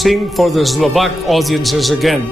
sing for the Slovak audiences again.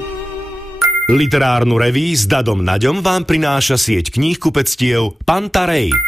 Literárnu reví s Dadom Naďom vám prináša sieť kníh kupectiev Pantarej.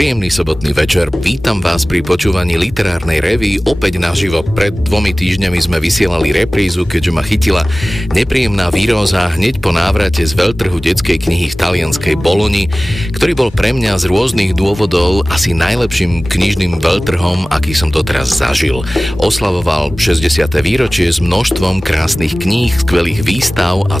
Príjemný sobotný večer, vítam vás pri počúvaní literárnej revy opäť naživo. Pred dvomi týždňami sme vysielali reprízu, keďže ma chytila nepríjemná výroza hneď po návrate z veľtrhu detskej knihy v talianskej Boloni, ktorý bol pre mňa z rôznych dôvodov asi najlepším knižným veľtrhom, aký som to teraz zažil. Oslavoval 60. výročie s množstvom krásnych kníh, skvelých výstav a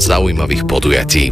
zaujímavých podujatí.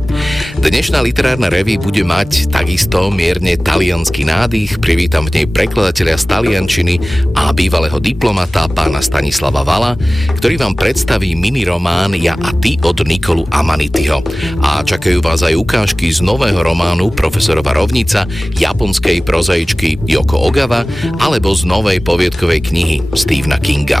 Dnešná literárna revy bude mať takisto mierne talianský nádej, mladých, privítam v nej prekladateľa z taliančiny a bývalého diplomata pána Stanislava Vala, ktorý vám predstaví mini román Ja a ty od Nikolu Amanitiho. A čakajú vás aj ukážky z nového románu profesorova rovnica japonskej prozaičky Yoko Ogawa alebo z novej poviedkovej knihy Stephena Kinga.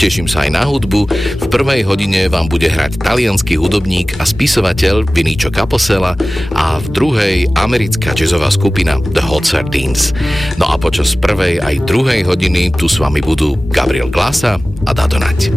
Teším sa aj na hudbu. V prvej hodine vám bude hrať talianský hudobník a spisovateľ Vinicio Caposela a v druhej americká jazzová skupina The Hot Sardines. No a počas prvej aj druhej hodiny tu s vami budú Gabriel Glasa a Dado Nať.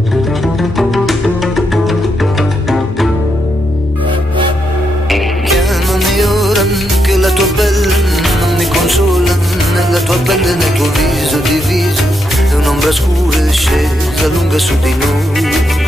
viso diviso è un'ombra scura scesa lunga su di noi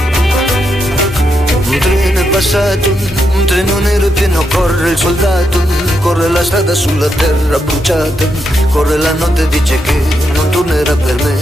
un treno è passato, un treno nero pieno, corre il soldato, corre la strada sulla terra bruciata, corre la notte dice che non tornerà per me.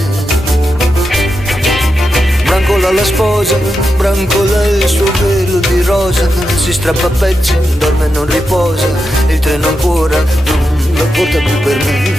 Brancola la sposa, brancola il suo velo di rosa, si strappa a pezzi, dorme e non riposa, il treno ancora non la porta più per me.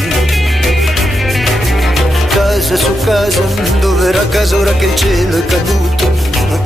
Casa su casa, dove era casa ora che il cielo è caduto,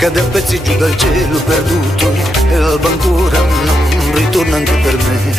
cade a pezzi giù dal cielo perduto e l'alba ancora non ritorna anche per me.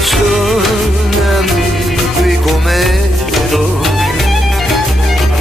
Sognami qui come ero,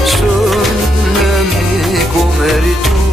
sognami come eri tu.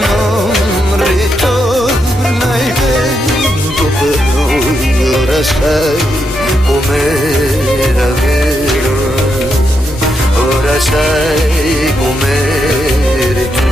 Non ritorna il tempo per noi, ora sai com'era Μέσα η κομμέρι του.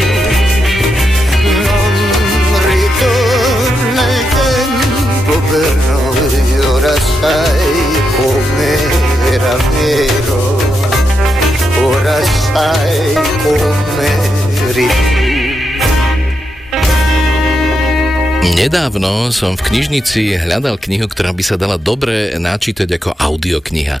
Som v knižnici hľadal knihu, ktorá by sa dala dobre načítať ako audiokniha.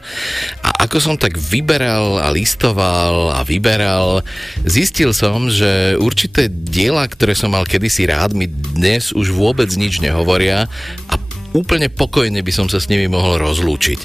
A ako som tak vyberal a listoval a vyberal, zistil som, že určité diela, ktoré som mal kedysi rád, mi dnes už vôbec nič nehovoria a úplne pokojne by som sa s nimi mohol rozlúčiť.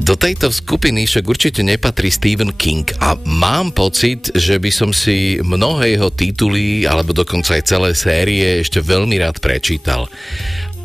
Do tejto skupiny však určite nepatrí Stephen King a mám pocit, že by som si mnohé jeho tituly alebo dokonca aj celé série ešte veľmi rád prečítal.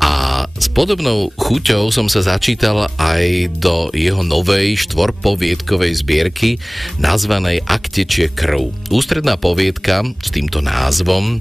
A s podobnou chuťou som sa začítal aj do jeho novej štvorpoviedkovej zbierky nazvanej Ak tečie krv. Ústredná poviedka s týmto názvom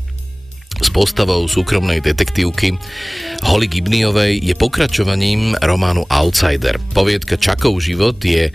s postavou súkromnej detektívky Holly Gibniovej je pokračovaním románu Outsider. Poviedka Čakov život je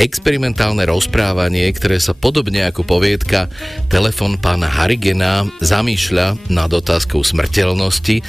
experimentálne rozprávanie, ktoré sa podobne ako poviedka Telefon pána Harigena zamýšľa nad otázkou smrteľnosti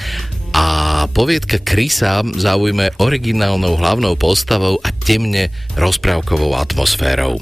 a poviedka Krisa zaujme originálnou hlavnou postavou a temne rozprávkovou atmosférou.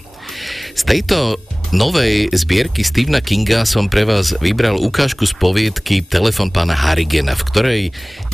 Z tejto novej zbierky Stephena Kinga som pre vás vybral ukážku z poviedky Telefon pána Harigena, v ktorej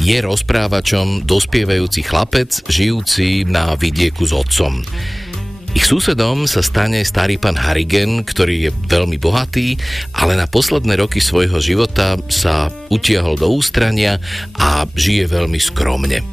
je rozprávačom dospievajúci chlapec, žijúci na vidieku s otcom. Ich susedom sa stane starý pán Harigen, ktorý je veľmi bohatý, ale na posledné roky svojho života sa utiahol do ústrania a žije veľmi skromne.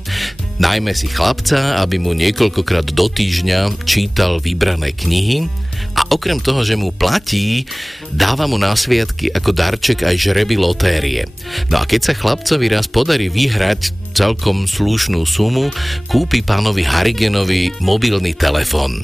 Najmä si chlapca, aby mu niekoľkokrát do týždňa čítal vybrané knihy a okrem toho, že mu platí, dáva mu na sviatky ako darček aj žreby lotérie. No a keď sa chlapcovi raz podarí vyhrať celkom slušnú sumu, kúpi pánovi Harigenovi mobilný telefón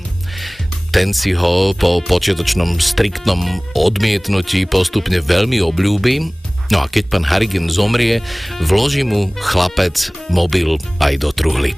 ten si ho po počiatočnom striktnom odmietnutí postupne veľmi obľúbi. No a keď pán Harrigan zomrie, vloží mu chlapec mobil aj do truhly.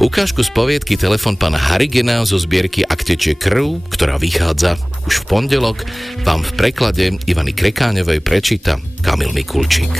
Ukážku z poviedky Telefon pána Harigena zo zbierky Ak tečie krv, ktorá vychádza už v pondelok, vám v preklade Ivany Krekáňovej prečíta Kamil Mikulčík.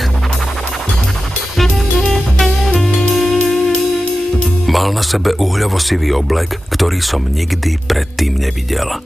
Mal na sebe uhľovosivý oblek, ktorý som nikdy predtým nevidel.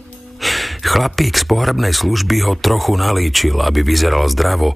Chlapík z pohrebnej služby ho trochu nalíčil, aby vyzeral zdravo,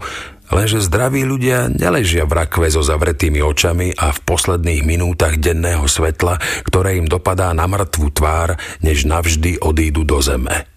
lenže zdraví ľudia neležia v rakve so zavretými očami a v posledných minútach denného svetla, ktoré im dopadá na mŕtvú tvár, než navždy odídu do zeme.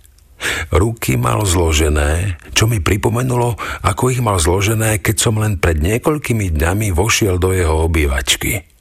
Ruky mal zložené, čo mi pripomenulo, ako ich mal zložené, keď som len pred niekoľkými dňami vošiel do jeho obývačky.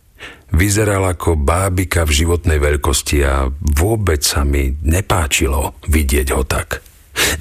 Vyzeral ako bábika v životnej veľkosti a vôbec sa mi nepáčilo vidieť ho tak.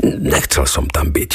Nechcel som tam byť.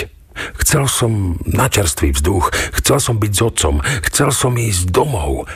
Chcel som na čerstvý vzduch, chcel som byť s otcom, chcel som ísť domov,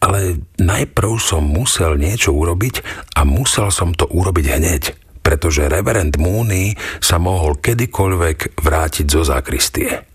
ale najprv som musel niečo urobiť a musel som to urobiť hneď, pretože reverend Mooney sa mohol kedykoľvek vrátiť zo zákristie.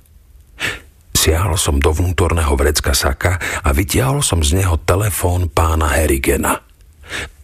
Siahol som do vnútorného vrecka saka a vytiahol som z neho telefón pána Herigena.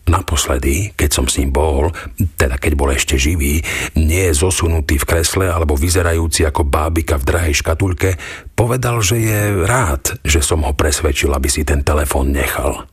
Naposledy, keď som s ním bol, teda keď bol ešte živý, nie je zosunutý v kresle alebo vyzerajúci ako bábika v drahej škatulke, povedal, že je rád, že som ho presvedčil, aby si ten telefón nechal.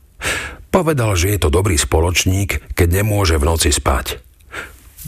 Povedal, že je to dobrý spoločník, keď nemôže v noci spať.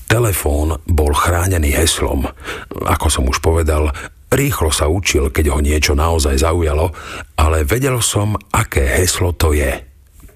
Telefón bol chránený heslom. Ako som už povedal, Rýchlo sa učil, keď ho niečo naozaj zaujalo, ale vedel som, aké heslo to je.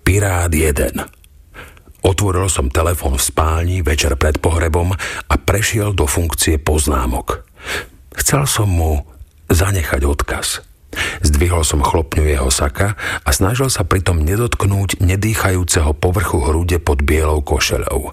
Pirát 1. Otvoril som telefon v spálni večer pred pohrebom a prešiel do funkcie poznámok. Chcel som mu zanechať odkaz. Zdvihol som chlopňu jeho saka a snažil sa pritom nedotknúť nedýchajúceho povrchu hrude pod bielou košeľou.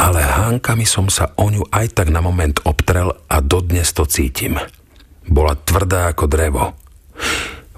Ale hánkami som sa o ňu aj tak na moment obtrel a dodnes to cítim. Bola tvrdá ako drevo.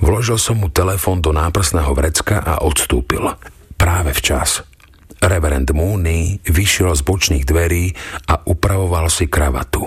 Vložil som mu telefón do náprsného vrecka a odstúpil. Práve včas. Reverend Mooney vyšiel z bočných dverí a upravoval si kravatu.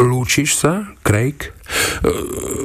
Lúčiš sa, Craig? E,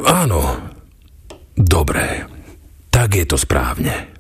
áno. Dobre. Tak je to správne.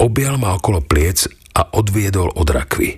Objal ma okolo pliec a odviedol od rakvy.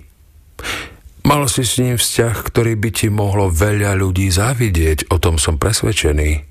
Mal si s ním vzťah, ktorý by ti mohlo veľa ľudí závidieť, o tom som presvedčený.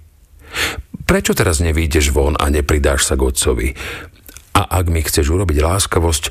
Prečo teraz nevídeš von a nepridáš sa k otcovi? A ak mi chceš urobiť láskavosť, e,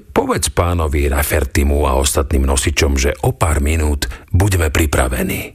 povedz pánovi Rafertimu a ostatným nosičom, že o pár minút budeme pripravení.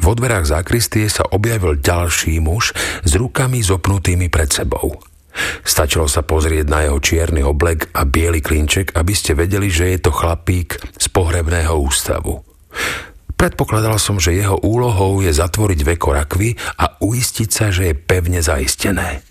V odverách zákristie sa objavil ďalší muž s rukami zopnutými pred sebou – Stačilo sa pozrieť na jeho čierny oblek a biely klinček, aby ste vedeli, že je to chlapík z pohrebného ústavu. Predpokladal som, že jeho úlohou je zatvoriť veko rakvy a uistiť sa, že je pevne zaistené.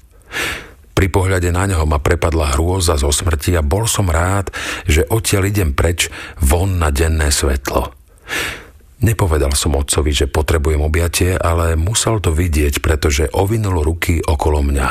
Pri pohľade na neho ma prepadla hrôza zo smrti a bol som rád, že odtiaľ idem preč von na denné svetlo. Nepovedal som otcovi, že potrebujem objatie, ale musel to vidieť, pretože ovinul ruky okolo mňa.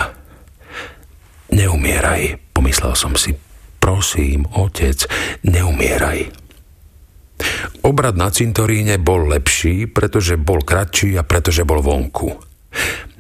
Neumieraj, pomyslel som si. Prosím, otec, neumieraj. Obrad na cintoríne bol lepší, pretože bol kratší a pretože bol vonku.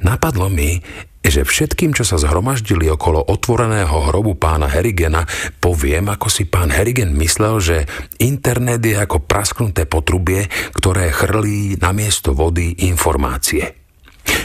Napadlo mi, že všetkým, čo sa zhromaždili okolo otvoreného hrobu pána Herigena, poviem, ako si pán Herigen myslel, že internet je ako prasknuté potrubie, ktoré chrlí na miesto vody informácie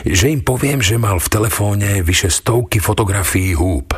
že im poviem, že mal v telefóne vyše stovky fotografií húb,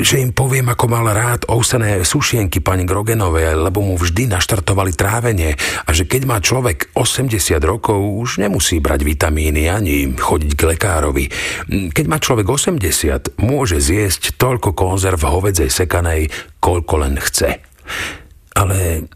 že im poviem, ako mal rád ousené sušienky pani Grogenovej, lebo mu vždy naštartovali trávenie a že keď má človek 80 rokov, už nemusí brať vitamíny ani chodiť k lekárovi. Keď má človek 80, môže zjesť toľko konzerv hovedzej sekanej, koľko len chce. Ale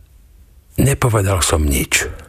nepovedal som nič.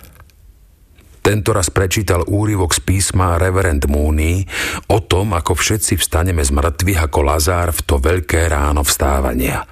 Tento raz prečítal úryvok z písma Reverend Mooney o tom, ako všetci vstaneme z mŕtvych ako Lazár v to veľké ráno vstávania.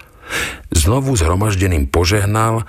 Znovu zhromaždeným požehnal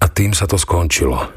a tým sa to skončilo.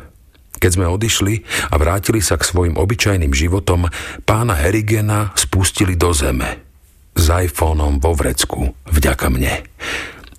Keď sme odišli a vrátili sa k svojim obyčajným životom, pána Herigena spustili do zeme. S iPhoneom vo vrecku, vďaka mne.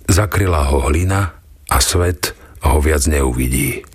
Zakryla ho hlina a svet ho viac neuvidí.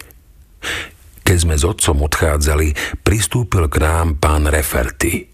Keď sme s otcom odchádzali, pristúpil k nám pán Referty.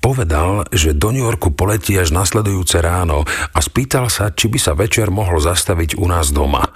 Povedal, že do New Yorku poletí až nasledujúce ráno a spýtal sa, či by sa večer mohol zastaviť u nás doma.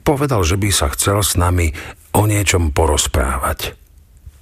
Povedal, že by sa chcel s nami o niečom porozprávať.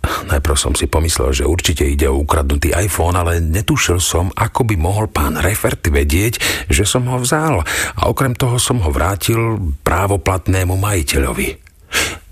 Najprv som si pomyslel, že určite ide o ukradnutý iPhone, ale netušil som, ako by mohol pán Referty vedieť, že som ho vzal a okrem toho som ho vrátil právoplatnému majiteľovi.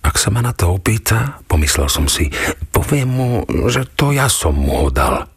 Ak sa ma na to opýta, pomyslel som si, poviem mu, že to ja som mu ho dal.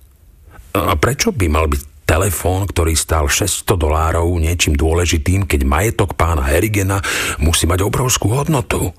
A prečo by mal byť telefón, ktorý stál 600 dolárov niečím dôležitým, keď majetok pána Herigena musí mať obrovskú hodnotu?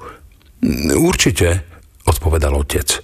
Určite, odpovedal otec.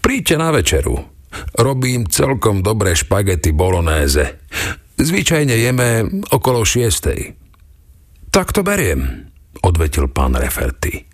Príďte na večeru. Robím celkom dobré špagety bolonéze. Zvyčajne jeme okolo šiestej. Tak to beriem, odvetil pán Referty.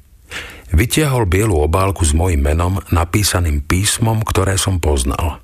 Vytiahol bielu obálku s mojim menom napísaným písmom, ktoré som poznal.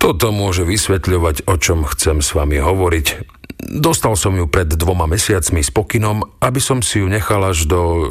Toto môže vysvetľovať, o čom chcem s vami hovoriť. Dostal som ju pred dvoma mesiacmi s pokynom, aby som si ju nechal až do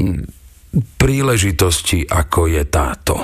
mm, príležitosti, ako je táto.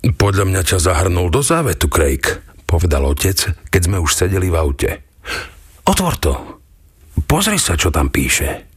Podľa mňa ťa zahrnul do závetu, Craig, povedal otec, keď sme už sedeli v aute. Otvor to. Pozri sa, čo tam píše.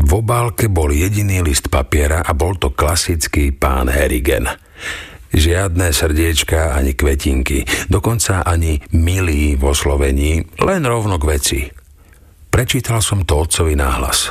V obálke bol jediný list papiera a bol to klasický pán Herigen. Žiadne srdiečka ani kvetinky, dokonca ani milý vo slovení, len rovno k veci. Prečítal som to otcovi náhlas.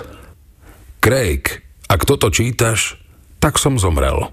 Craig, ak toto čítaš, tak som zomrel.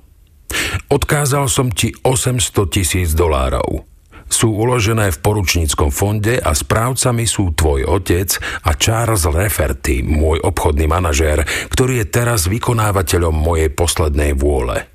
Odkázal som ti 800 tisíc dolárov sú uložené v poručníckom fonde a správcami sú tvoj otec a Charles Referty, môj obchodný manažér, ktorý je teraz vykonávateľom mojej poslednej vôle.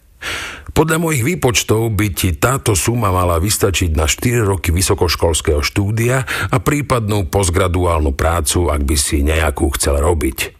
Podľa mojich výpočtov by ti táto suma mala vystačiť na 4 roky vysokoškolského štúdia a prípadnú postgraduálnu prácu, ak by si nejakú chcel robiť.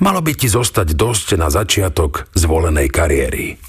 Malo by ti zostať dosť na začiatok zvolenej kariéry.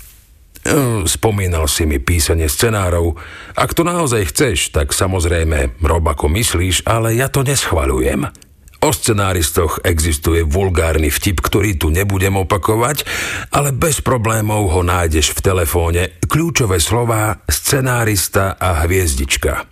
Hm, spomínal si mi písanie scenárov. Ak to naozaj chceš, tak samozrejme rob ako myslíš, ale ja to neschvaľujem. O scenáristoch existuje vulgárny vtip, ktorý tu nebudem opakovať, ale bez problémov ho nájdeš v telefóne. Kľúčové slová scenárista a hviezdička.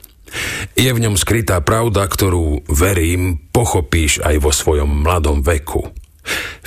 Je v ňom skrytá pravda, ktorú, verím, pochopíš aj vo svojom mladom veku.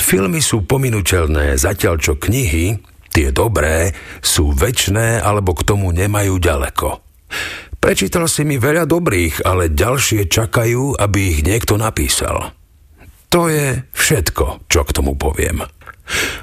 Filmy sú pominuteľné, zatiaľ čo knihy Tie dobré sú väčné alebo k tomu nemajú ďaleko. Prečítal si mi veľa dobrých, ale ďalšie čakajú, aby ich niekto napísal. To je všetko, čo k tomu poviem.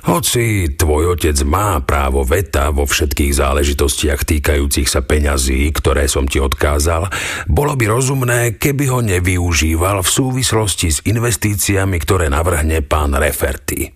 Hoci tvoj otec má právo veta vo všetkých záležitostiach týkajúcich sa peňazí, ktoré som ti odkázal, bolo by rozumné, keby ho nevyužíval v súvislosti s investíciami, ktoré navrhne pán Referty.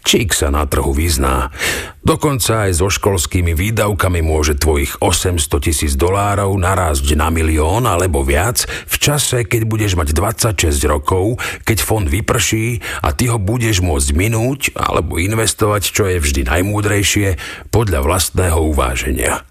Čík sa na trhu vyzná. Dokonca aj so školskými výdavkami môže tvojich 800 tisíc dolárov narásť na milión alebo viac v čase, keď budeš mať 26 rokov, keď fond vyprší a ty ho budeš môcť minúť alebo investovať, čo je vždy najmúdrejšie, podľa vlastného uváženia.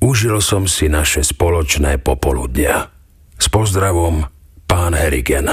Užil som si naše spoločné popoludnia. S pozdravom, pán Herigen.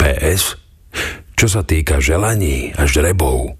PS. Čo sa týka želaní a žrebov,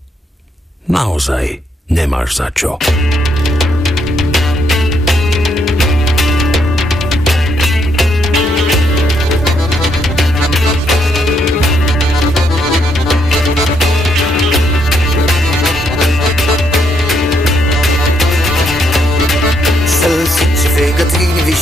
naozaj nemáš za čo.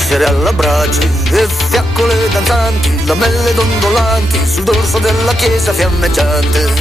Viscere alla braccia e fiaccole danzanti, lamelle dondolanti sul dorso della chiesa fiammeggiante.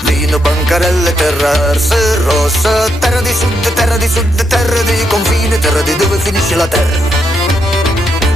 Vino, bancarelle, terra arse rossa, terra di sud, terra di sud, terra di confine, terra di dove finisce la terra.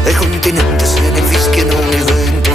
E continente se ne infischia non il vento,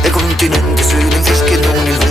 e continente se ne infischia non il vento.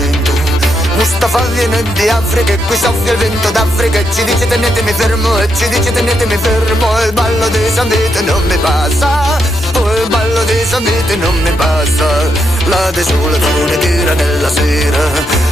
Mustafa viene di Africa e qui soffia il vento d'Africa. E ci dice tenetemi fermo e ci dice tenetemi fermo. E il ballo di San Vito non mi passa oh il ballo di San Vito non mi passa. La desolazione tira nella sera.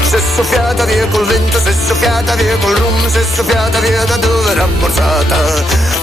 Se soffiata via col vento se soffiata via col rum se soffiata via da dove era ammorzata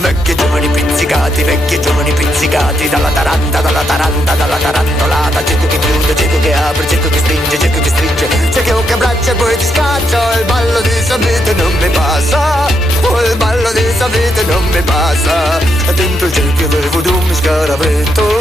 vecchi giovani pizzicati vecchi giovani pizzicati. Dalla taranta dalla taranta dalla tarantolata cerco che chiude cerco che apre cerco che stringe cerco che stringe. Cerco che abbraccia e poi ti scaccia. Il ballo di sapete non mi passa. Oh il ballo di sapete non mi passa. Dentro il cerchio del voodoo mi scaravetto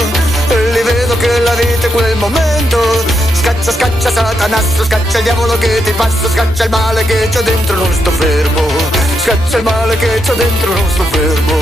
e li vedo che la vita è quel momento. Scaccia scaccia satanasso scaccia il diavolo che ti passa. Scaccia il male che c'ho dentro non sto fermo scaccia il male che c'ho dentro non sto fermo.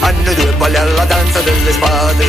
Hanno due balli alla danza delle spade.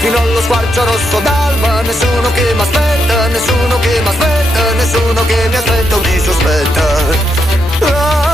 Fino allo squarcio rosso d'alba nessuno che mi aspetta nessuno che mi aspetta nessuno che mi aspetta o mi sospetta la,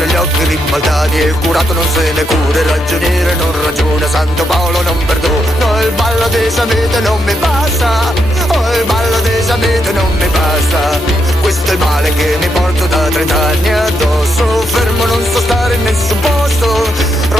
c'ha gli occhi ribaltati e il curato non se ne cura, il ragioniere non ragiona, Santo Paolo non perdona, il ballo di Samete non mi passa, oh il ballo di Samete non mi passa, questo è il male che mi porto da trent'anni addosso, fermo non so stare in nessun posto,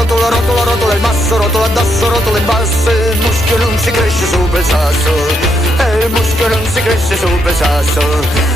rotola, rotola, rotola il masso, rotola addosso, rotola in basso, il muschio non si cresce sopra il sasso, e il muschio non si cresce sopra il sasso,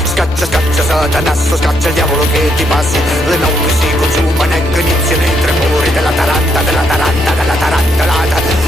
scaccia, scaccia, satanasso, scaccia il diavolo che ti passa, le notti si consumano e iniziano i tremori della taranta, della taranta, della tarantolata. Mojím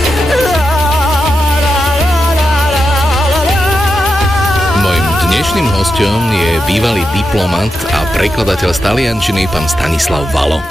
dnešným hostom je bývalý diplomat a prekladateľ z taliančiny pán Stanislav Valo.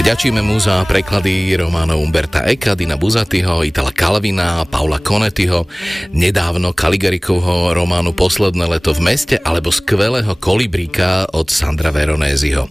Vďačíme mu za preklady románov Umberta Eka, Dina Buzatyho, Itala Kalvina, Paula Konetyho, nedávno Kaligarikovho románu Posledné leto v meste alebo skvelého Kolibríka od Sandra Veronéziho.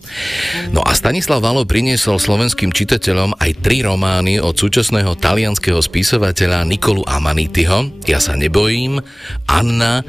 No a Stanislav Valo priniesol slovenským čitateľom aj tri romány od súčasného talianského spisovateľa Nikolu Amanitiho Ja sa nebojím, Anna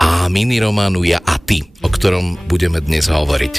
a minirománu Ja a ty, o ktorom budeme dnes hovoriť.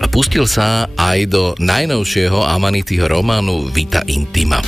A pustil sa aj do najnovšieho Amanityho románu Vita Intima.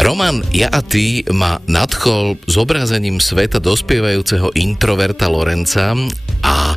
Román Ja a ty ma nadchol zobrazením sveta dospievajúceho introverta Lorenca a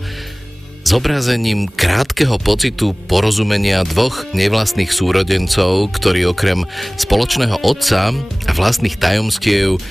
zobrazením krátkeho pocitu porozumenia dvoch nevlastných súrodencov, ktorí okrem spoločného otca a vlastných tajomstiev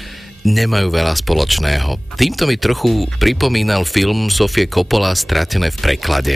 nemajú veľa spoločného. Týmto mi trochu pripomínal film Sofie Coppola Stratené v preklade.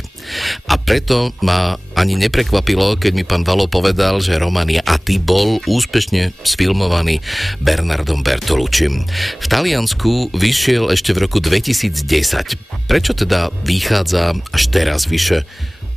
A preto ma ani neprekvapilo, keď mi pán Valo povedal, že román Ja a ty bol úspešne sfilmovaný Bernardom Bertolučím. V Taliansku vyšiel ešte v roku 2010. Prečo teda vychádza až teraz vyše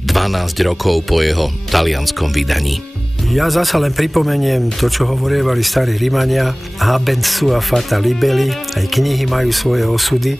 12 rokov po jeho talianskom vydaní? Ja zasa len pripomeniem to, čo hovorievali starí Rimania, Habent sua fata libeli, aj knihy majú svoje osudy.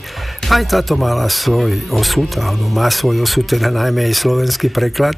Aj táto mala svoj osud, alebo má svoj osud, teda najmä aj slovenský preklad,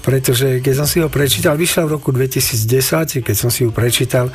pretože keď som si ho prečítal, vyšla v roku 2010, keď som si ju prečítal,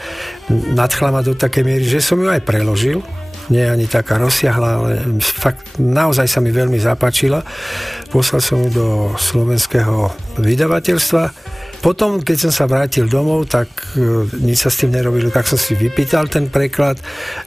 nadchla ma do také miery, že som ju aj preložil, nie ani taká rozsiahla, ale fakt naozaj sa mi veľmi zapáčila. Poslal som ju do slovenského vydavateľstva Potom, keď som sa vrátil domov, tak e, nič sa s tým nerobilo, tak som si vypýtal ten preklad.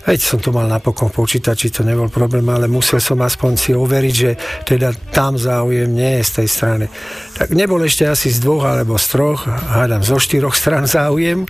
Veď som to mal napokon počítači, to nebol problém, ale musel som aspoň si overiť, že teda tam záujem nie je z tej strany. Tak nebol ešte asi z dvoch alebo z troch, hádam zo štyroch stran záujem.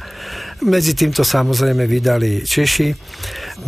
Medzi týmto samozrejme vydali Češi.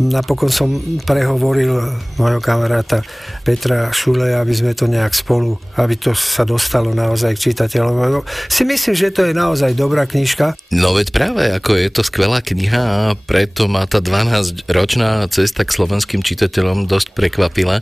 Napokon som prehovoril môjho kamaráta Petra Šule, aby sme to nejak spolu, aby to sa dostalo naozaj k čitateľom. Si myslím, že to je naozaj dobrá knižka. No veď práve, ako je to skvelá kniha a preto ma tá 12-ročná cesta k slovenským čitateľom dosť prekvapila.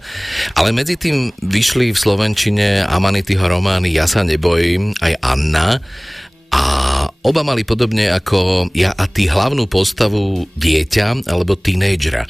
Ale medzi tým vyšli v Slovenčine Amanityho romány Ja sa nebojím, aj Anna a oba mali podobne ako ja a ty hlavnú postavu dieťa alebo tínejdžera.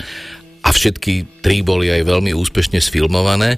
A všetky tri boli aj veľmi úspešne sfilmované.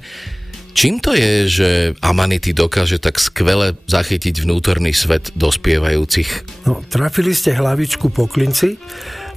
Čím to je, že Amanity dokáže tak skvele zachytiť vnútorný svet dospievajúcich? No, trafili ste hlavičku po klinci.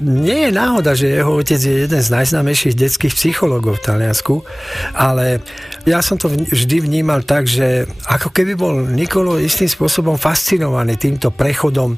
Nie je náhoda, že jeho otec je jeden z najznámejších detských psychológov v Taliansku, ale ja som to vždy vnímal tak, že ako keby bol Nikolo istým spôsobom fascinovaný týmto prechodom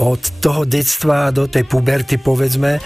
od toho detstva do tej puberty, povedzme,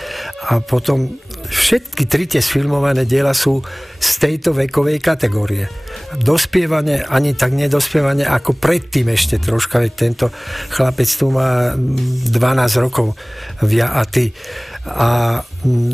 a potom všetky tri tie sfilmované diela sú z tejto vekovej kategórie dospievanie, ani tak nedospievanie ako predtým ešte troška, veď tento chlapec tu má 12 rokov via a ty. A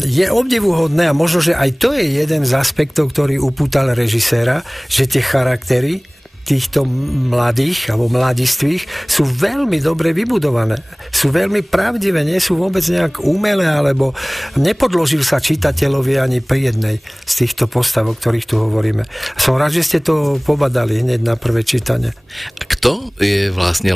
je obdivuhodné a možno, že aj to je jeden z aspektov, ktorý upútal režiséra, že tie charaktery týchto mladých alebo mladistvých sú veľmi dobre vybudované. Sú veľmi pravdivé, nie sú vôbec nejak umelé alebo nepodložil sa čitateľovi ani pri jednej z týchto postav, o ktorých tu hovoríme. Som rád, že ste to pobadali hneď na prvé čítanie. Kto je vlastne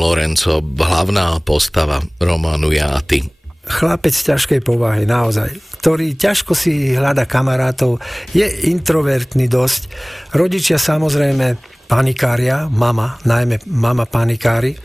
Lorenzo, hlavná postava románu Ja a ty? Chlapec ťažkej povahy, naozaj, ktorý ťažko si hľada kamarátov, je introvertný dosť. Rodičia samozrejme panikária, mama, najmä mama panikári,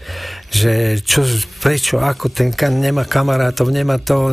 že čo, prečo, ako ten nemá kamarátov, nemá to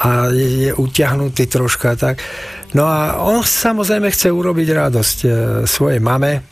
a je, je utiahnutý troška tak. No a on samozrejme chce urobiť radosť e, svojej mame,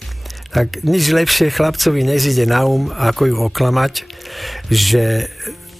tak nič lepšie chlapcovi nezíde na um, ako ju oklamať, že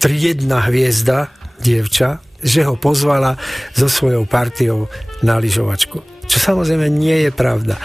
triedna hviezda, dievča, že ho pozvala so svojou partiou na lyžovačku. Čo samozrejme nie je pravda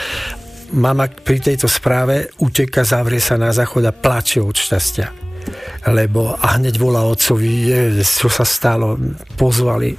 mama pri tejto správe uteka, zavrie sa na záchod a plače od šťastia. Lebo a hneď volá otcovi, čo sa stalo, pozvali.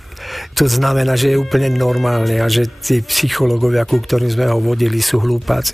To znamená, že je úplne normálne a že tí psychológovia, ku ktorým sme ho vodili, sú hlúpaci.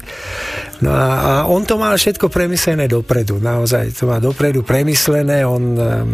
No a, a on to mal všetko premyslené dopredu, naozaj to má dopredu premyslené, on um,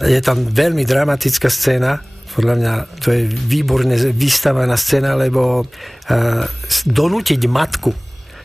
je tam veľmi dramatická scéna, podľa mňa to je výborne vystavaná scéna, lebo uh, donútiť matku,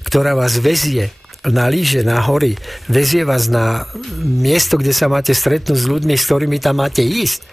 ktorá vás vezie na líže, na hory, vezie vás na miesto, kde sa máte stretnúť s ľuďmi, s ktorými tam máte ísť.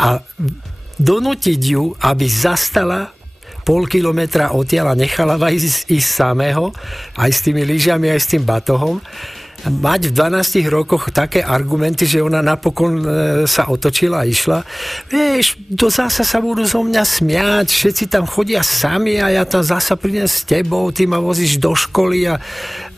A donútiť ju, aby zastala pol kilometra odtiaľ a nechala vás ísť, ísť samého, aj s tými lyžiami, aj s tým batohom, mať v 12 rokoch také argumenty, že ona napokon e, sa otočila a išla. Vieš, to zasa sa budú zo mňa smiať, všetci tam chodia sami a ja tam zasa prídem s tebou, ty ma vozíš do školy a,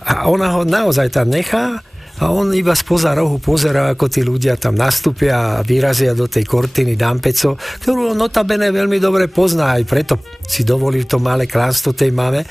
a ona ho naozaj tam nechá a on iba spoza rohu pozera, ako tí ľudia tam nastúpia a vyrazia do tej kortiny Dampeco, ktorú on notabene veľmi dobre pozná, aj preto si dovolil to malé klánstvo tej mame.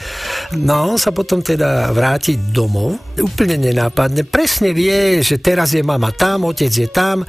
No a on sa potom teda vráti domov, úplne nenápadne, presne vie, že teraz je mama tam, otec je tam,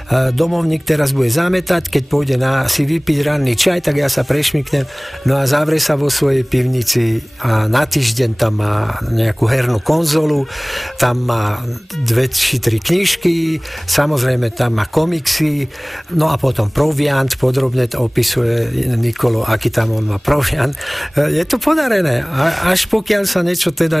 domovník teraz bude zametať, keď pôjde na, si vypiť ranný čaj, tak ja sa prešmiknem, no a zavrie sa vo svojej pivnici a na týždeň tam má nejakú hernú konzolu, tam má dve či tri knižky, samozrejme tam má komiksy, no a potom proviant, podrobne to opisuje Nikolo, aký tam on má proviant. Je to podarené, až pokiaľ sa niečo teda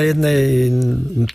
jednej,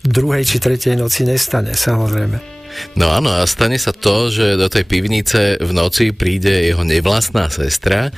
druhej či tretej noci nestane, samozrejme. No áno, a stane sa to, že do tej pivnice v noci príde jeho nevlastná sestra,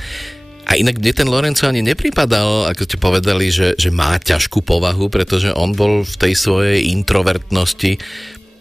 a inak mne ten Lorenzo ani nepripadal, ako ste povedali, že, že má ťažkú povahu, pretože on bol v tej svojej introvertnosti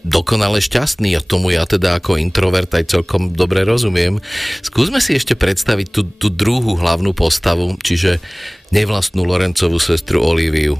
dokonale šťastný a tomu ja teda ako introvert aj celkom dobre rozumiem. Skúsme si ešte predstaviť tú, tú druhú hlavnú postavu, čiže nevlastnú Lorencovú sestru Olíviu.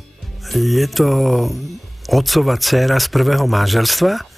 Je to otcová dcéra z prvého manželstva,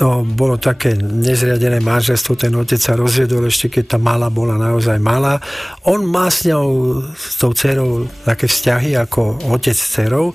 no, bolo také nezriadené manželstvo, ten otec sa rozviedol ešte, keď tá mala bola naozaj malá. On má s ňou, s tou dcerou také vzťahy ako otec s dcerou, e,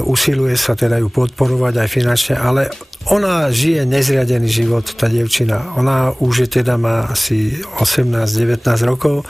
usiluje sa teda ju podporovať aj finančne, ale ona žije nezriadený život, tá devčina. Ona už je teda má asi 18-19 rokov,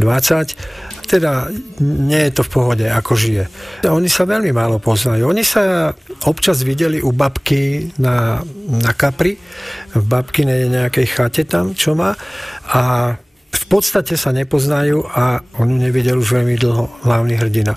20 teda nie je to v pohode, ako žije. Oni sa veľmi málo poznajú. Oni sa občas videli u babky na, na Kapri, v babkinej nejakej chate tam, čo má a v podstate sa nepoznajú a on ju nevidel už veľmi dlho, hlavný hrdina.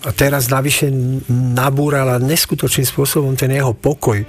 A teraz navyše nabúrala neskutočným spôsobom ten jeho pokoj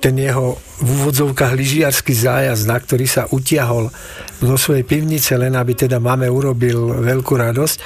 ten jeho v úvodzovkách lyžiarský zájazd, na ktorý sa utiahol zo svojej pivnice, len aby teda máme urobil veľkú radosť.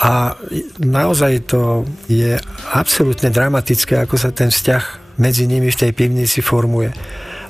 A naozaj to je absolútne dramatické, ako sa ten vzťah medzi nimi v tej pivnici formuje.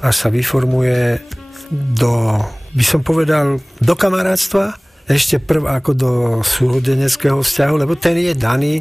Až sa vyformuje do, by som povedal, do kamarátstva, ešte prv ako do súhodeneckého vzťahu, lebo ten je daný,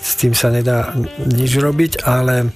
s tým sa nedá nič robiť, ale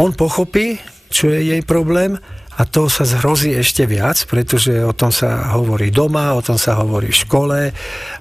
on pochopí, čo je jej problém a to sa zhrozí ešte viac, pretože o tom sa hovorí doma, o tom sa hovorí v škole,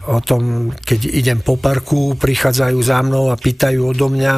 o tom, keď idem po parku, prichádzajú za mnou a pýtajú odo mňa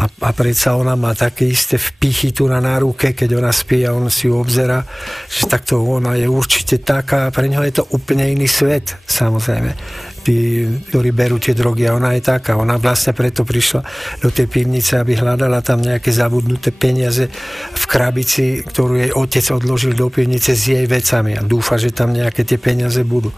a, a predsa ona má také isté vpichy tu na náruke, keď ona spí a on si ju obzera, že takto ona je určite taká, pre neho je to úplne iný svet, samozrejme tí, ktorí berú tie drogy a ona je taká. Ona vlastne preto prišla do tej pivnice, aby hľadala tam nejaké zabudnuté peniaze v krabici, ktorú jej otec odložil do pivnice s jej vecami a dúfa, že tam nejaké tie peniaze budú.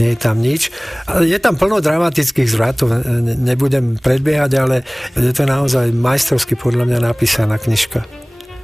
Nie je tam nič. Je tam plno dramatických zvratov, nebudem predbiehať, ale je to naozaj majstrovsky podľa mňa napísaná knižka.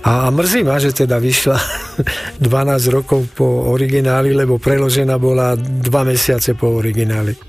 A mrzí ma, že teda vyšla 12 rokov po origináli, lebo preložená bola 2 mesiace po origináli.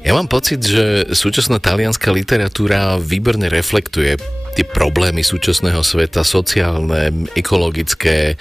Ja mám pocit, že súčasná talianská literatúra výborne reflektuje tie problémy súčasného sveta, sociálne, ekologické,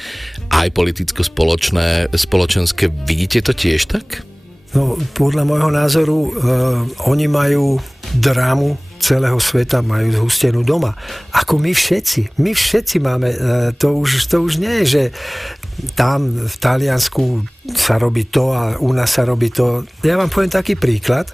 aj politicko-spoločné, spoločenské. Vidíte to tiež tak? No, podľa môjho názoru uh, oni majú drámu celého sveta majú zhustenú doma. Ako my všetci. My všetci máme, e, to už, to už nie je, že tam v Taliansku sa robí to a u nás sa robí to. Ja vám poviem taký príklad.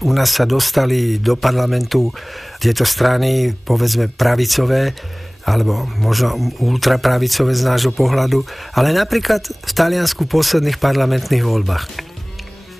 U nás sa dostali do parlamentu tieto strany, povedzme pravicové, alebo možno ultrapravicové z nášho pohľadu, ale napríklad v Taliansku v posledných parlamentných voľbách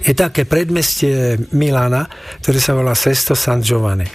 je také predmestie Milana, ktoré sa volá Sesto San Giovanni.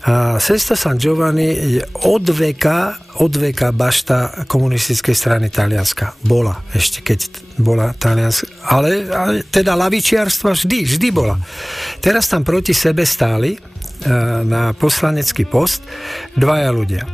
A Sesta San Giovanni je od veka, od veka bašta komunistickej strany Talianska. Bola ešte, keď bola Talianska. Ale, ale teda lavičiarstva vždy, vždy bola. Teraz tam proti sebe stáli e, na poslanecký post dvaja ľudia.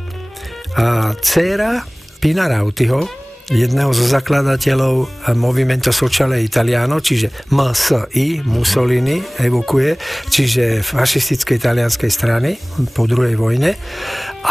A dcéra Pina Rautiho, jedného zo zakladateľov Movimento Sociale Italiano, čiže MSI, Mussolini, evokuje, čiže fašistickej talianskej strany po druhej vojne.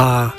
A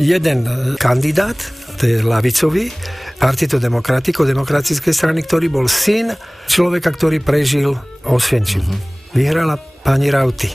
jeden kandidát, to je lavicový, Partito Demokratico, demokratickej strany, ktorý bol syn človeka, ktorý prežil Osvienčim. Uh-huh. Vyhrala pani Rauti.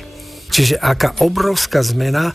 Čiže aká obrovská zmena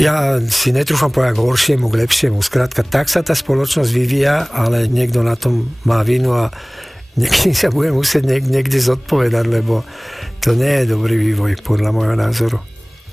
ja si netrúfam povedať k horšiemu, k lepšiemu. Skrátka, tak sa tá spoločnosť vyvíja, ale niekto na tom má vinu a niekedy sa bude musieť niek- niekde zodpovedať, lebo to nie je dobrý vývoj, podľa môjho názoru.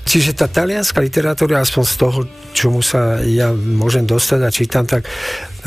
Čiže tá talianská literatúra, aspoň z toho, čomu sa ja môžem dostať a čítam, tak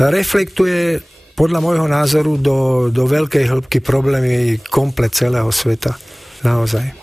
reflektuje podľa môjho názoru do, do veľkej hĺbky problémy komplet celého sveta. Naozaj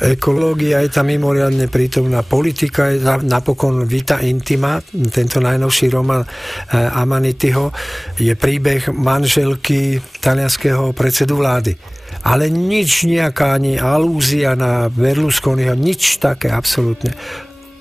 ekológia je tam mimoriadne prítomná, politika je napokon Vita Intima, tento najnovší román eh, Amanityho je príbeh manželky talianského predsedu vlády. Ale nič nejaká ani alúzia na Berlusconiho, nič také absolútne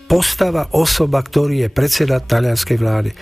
postava, osoba, ktorý je predseda talianskej vlády.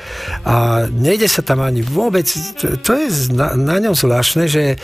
A nejde sa tam ani vôbec, to je na, na ňom zvláštne, že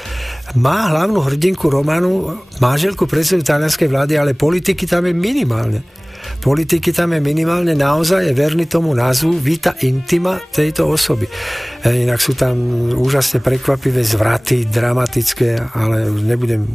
má hlavnú hrdinku románu manželku predsedu talianskej vlády, ale politiky tam je minimálne politiky tam je minimálne naozaj je verný tomu názvu Vita Intima tejto osoby. E, inak sú tam úžasne prekvapivé zvraty, dramatické, ale už nebudem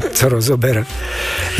to rozoberať.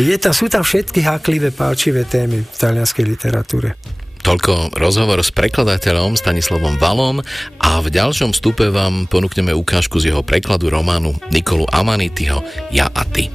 Je tam, sú tam všetky háklivé, páčivé témy v talianskej literatúre. Toľko rozhovor s prekladateľom Stanislavom Valom a v ďalšom vstupe vám ponúkneme ukážku z jeho prekladu románu Nikolu Amanityho Ja a ty.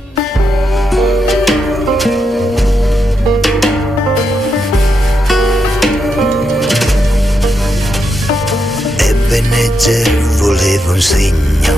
Ebenezer voleva un segno,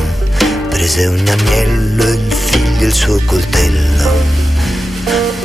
prese un agnello e il suo coltello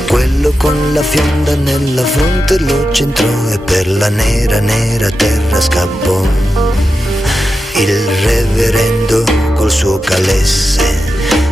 quello con la fionda nella fronte lo centrò e per la nera, nera terra scappò. Il reverendo col suo calesse,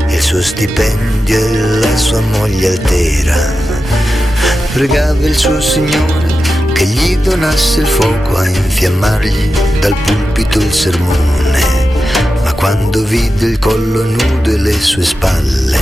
il suo stipendio e la sua moglie altera. Pregava il suo Signore che gli donasse il fuoco a infiammargli dal pulpito il sermone. Quando vide il collo nudo e le sue spalle,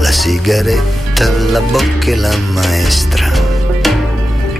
la sigaretta alla bocca e la maestra.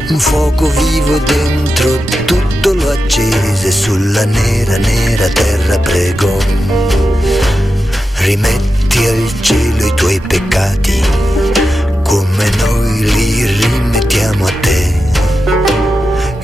Un fuoco vivo dentro, tutto lo accese sulla nera, nera terra pregò. Rimetti al cielo i tuoi peccati, come noi li rimettiamo a te.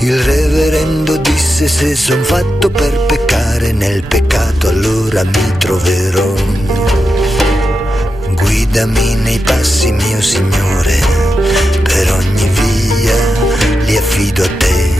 Il reverendo disse se son fatto per peccare nel peccato allora mi troverò Guidami nei passi, mio Signore, per ogni via li affido a te.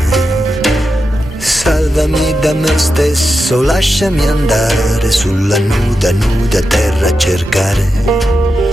Salvami da me stesso, lasciami andare sulla nuda, nuda terra a cercare.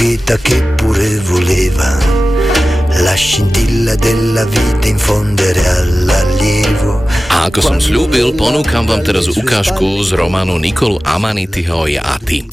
Inquieta che pure voleva la scintilla della vita infondere all'allievo. Ako som slúbil, ponúkam vám teraz ukážku z románu Nikolu Amanityho Ja a ty.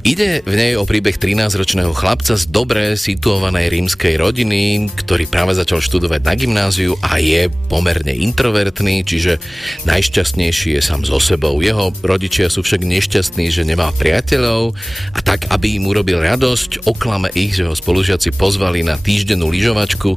Ide v nej o príbeh 13-ročného chlapca z dobre situovanej rímskej rodiny, ktorý práve začal študovať na gymnáziu a je pomerne introvertný, čiže najšťastnejší je sám so sebou. Jeho rodičia sú však nešťastní, že nemá priateľov a tak, aby im urobil radosť, oklame ich, že ho spolužiaci pozvali na týždennú lyžovačku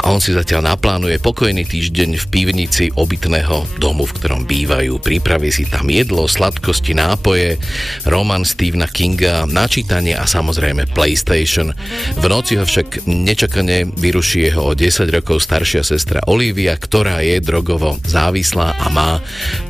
a on si zatiaľ naplánuje pokojný týždeň v pivnici obytného domu, v ktorom bývajú. Pripraví si tam jedlo, sladkosti, nápoje, román Stevena King Kinga, načítanie a samozrejme PlayStation. V noci ho však nečakane vyruší jeho o 10 rokov staršia sestra Olivia, ktorá je drogovo závislá a má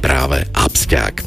práve absťák.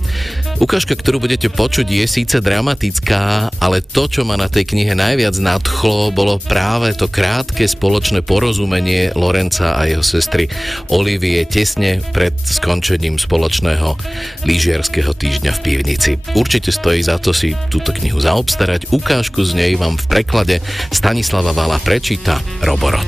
Ukážka, ktorú budete počuť, je síce dramatická, ale to, čo ma na tej knihe najviac nadchlo, bolo práve to krátke spoločné porozumenie Lorenca a jeho sestry Olivie tesne pred skončením spoločného lyžiarského týždňa v pivnici. Určite stojí za to si túto knihu zaobstarať. Ukážku z nej vám v preklade Stanislava Vala prečíta Roborot.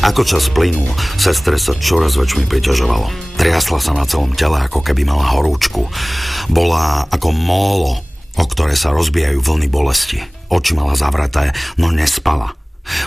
Ako čas plynul, sestre sa čoraz väčšmi priťažovalo. Triasla sa na celom tele, ako keby mala horúčku. Bola ako mólo, o ktoré sa rozbijajú vlny bolesti. Oči mala zavraté, no nespala.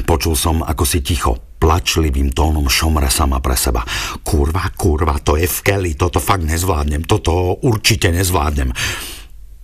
Počul som, ako si ticho, plačlivým tónom šomre sama pre seba. Kurva, kurva, to je v keli, toto fakt nezvládnem, toto určite nezvládnem.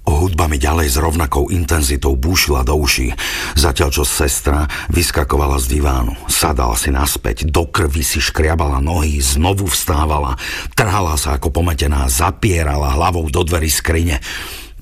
Hudba mi ďalej s rovnakou intenzitou búšila do uší, zatiaľ čo sestra vyskakovala z divánu. Sadala si naspäť, do krvi si škriabala nohy, znovu vstávala, trhala sa ako pometená, zapierala hlavou do dverí skrine.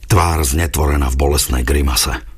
Tvár znetvorená v bolesnej grimase.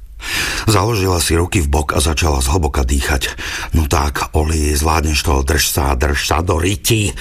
Založila si ruky v bok a začala zhlboka dýchať. No tak, Oli, zvládneš to, drž sa, drž sa do ryti.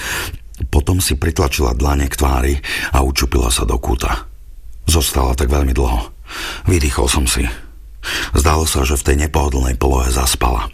Potom si pritlačila dlane k tvári a učupila sa do kúta. Zostala tak veľmi dlho. Vydýchol som si. Zdalo sa, že v tej nepohodlnej polohe zaspala.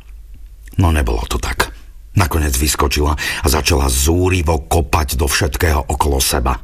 No nebolo to tak. Nakoniec vyskočila a začala zúrivo kopať do všetkého okolo seba.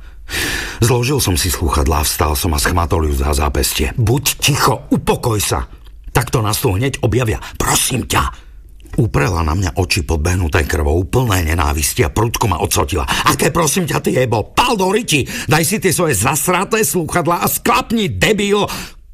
Zložil som si sluchadlá, vstal som a schmatol ju za zápestie. Buď ticho, upokoj sa. Takto nás tu hneď objavia. Prosím ťa, Uprela na mňa oči podbehnuté krvou, plné nenávisti a prudko ma odsotila. Aké prosím ťa, ty jebo, pal do riti, daj si tie svoje zasraté slúchadlá a sklapni, debil!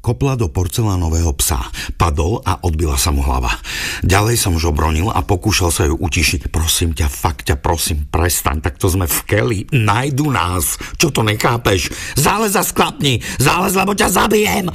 Kopla do porcelánového psa, padol a odbila sa mu hlava. Ďalej som žobronil a pokúšal sa ju utišiť. Prosím ťa, fakt ťa, prosím, prestaň, takto sme v keli, najdu nás. Čo to nechápeš? Zález a sklapni, zález, lebo ťa zabijem!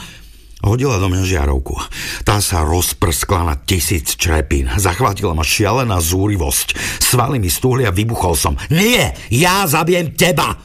Hodila do mňa žiarovku. Tá sa rozprskla na tisíc črepín. Zachvátila ma šialená zúrivosť. Svaly mi stúhli a vybuchol som. Nie, ja zabijem teba!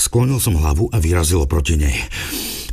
Sklonil som hlavu a vyrazilo proti nej.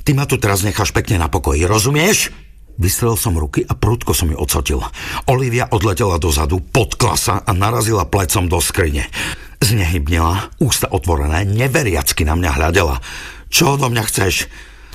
Ty ma tu teraz necháš pekne na pokoji, rozumieš? Vystrel som ruky a prudko som ju odsotil. Olivia odletela dozadu, podkla sa a narazila plecom do skrine. Znehybnila, ústa otvorené, neveriacky na mňa hľadela. Čo odo mňa chceš?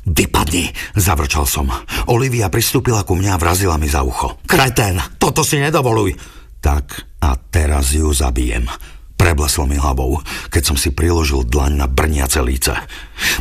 Vypadni, zavrčal som. Olivia pristúpila ku mňa a vrazila mi za ucho. Kretén, toto si nedovoluj. Tak a teraz ju zabijem. Preblesol mi hlavou, keď som si priložil dlaň na brniace líce.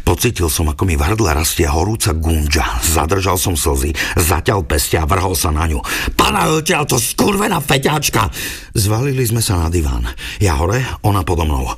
Pocitil som, ako mi v hrdle rastie horúca gunža. Zadržal som slzy, zaťal pestia a vrhol sa na ňu. Pana odtiaľ to skurvená feťáčka! Zvalili sme sa na diván. Ja hore, ona podo mnou.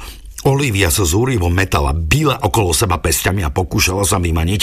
Olivia sa zúrivo metala, bila okolo seba pestiami a pokúšala sa vymaniť,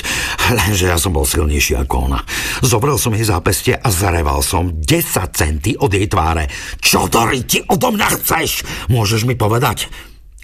lenže ja som bol silnejší ako ona. Zobrel som jej zápestie a zareval som 10 centy od jej tváre. Čo to ryti odo mňa chceš? Môžeš mi povedať?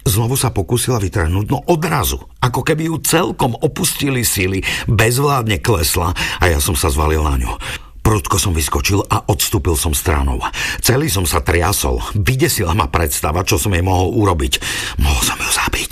Znovu sa pokúsila vytrhnúť, no odrazu, ako keby ju celkom opustili síly, bezvládne klesla a ja som sa zvalil na ňu. Prudko som vyskočil a odstúpil som stranou. Celý som sa triasol. Vydesila ma predstava, čo som jej mohol urobiť. Mohol som ju zabiť.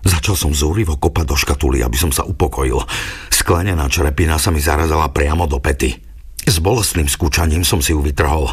Začal som zúrivo kopať do škatuly, aby som sa upokojil. Sklenená črepina sa mi zarazala priamo do pety. S bolestným skúčaním som si ju vytrhol.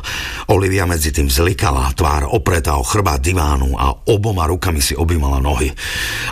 Olivia medzi tým zlikala, tvár opretá o chrbát divánu a oboma rukami si objímala nohy.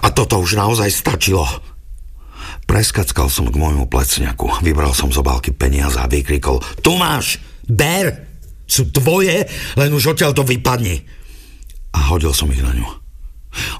A toto už naozaj stačilo. Preskackal som k môjmu plecňaku, vybral som z obálky peniaze a vykrikol Tu máš, ber, sú tvoje, len už odtiaľ to vypadni. A hodil som ich na ňu.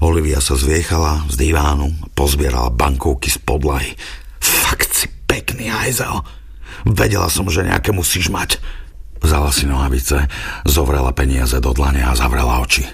Olivia sa zviechala z divánu, pozbierala bankovky z podlahy. Fakt si pekný hajzel. Vedela som, že nejaké musíš mať. Vzala si nohavice, zovrela peniaze do dlane a zavrela oči.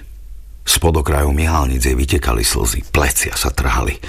Spod okraju myhalnic vytekali slzy, plecia sa trhali.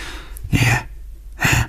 Nie, nie,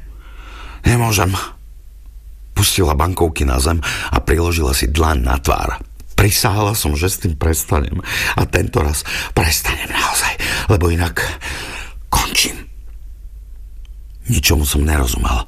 Nemôžem. Pustila bankovky na zem a priložila si dlaň na tvár. Prisáhala som, že s tým prestanem. A tento raz prestanem naozaj, lebo inak končím. Ničomu som nerozumel.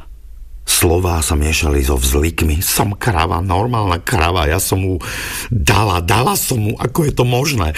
Slová sa miešali so vzlikmi. Som krava, normálna krava. Ja som mu dala, dala som mu, ako je to možné.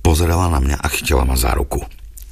Pozrela na mňa a chytila ma za ruku.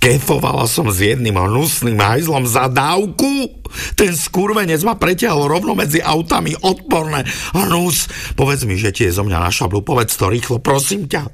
Kefovala som s jedným hnusným hajzlom za dávku. Ten skurvenec ma pretiahol rovno medzi autami, odporné. Hnus, povedz mi, že ti je zo mňa na šablu, povedz to rýchlo, prosím ťa.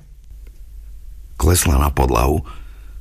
Klesla na podlahu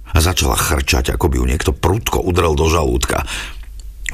a začala chrčať, ako by ju niekto prudko udrel do žalúdka.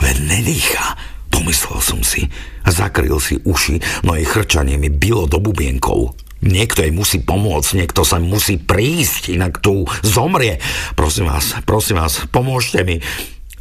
Veď nedýcha, pomyslel som si a zakryl si uši, no jej chrčanie mi bylo do bubienkov. Niekto jej musí pomôcť, niekto sa musí prísť, inak tu zomrie. Prosím vás, prosím vás, pomôžte mi.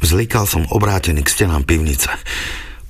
Vzlikal som obrátený k stenám pivnice.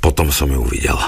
Potom som ju uvidel.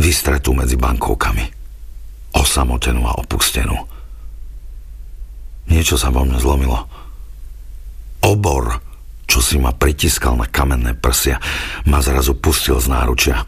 Vystretú medzi bankovkami. Osamotenú a opustenú. Niečo sa vo mne zlomilo. Obor, čo si ma pritiskal na kamenné prsia, ma zrazu pustil z náručia.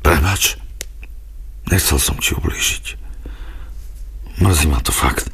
Prebač, nechcel som ti ublížiť. Mrzí ma to fakt.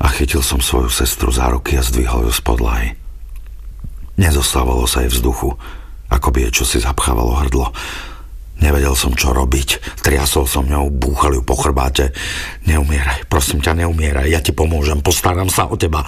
A chytil som svoju sestru za ruky a zdvihol ju z podlahy. Nezostávalo sa jej vzduchu, ako by jej čosi zapchávalo hrdlo. Nevedel som, čo robiť. Triasol som ňou, búchal ju po chrbáte. Neumieraj, prosím ťa, neumieraj. Ja ti pomôžem, postaram sa o teba.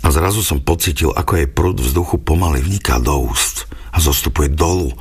A zrazu som pocitil, ako jej prúd vzduchu pomaly vniká do úst a zostupuje dolu,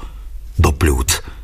do pľúc.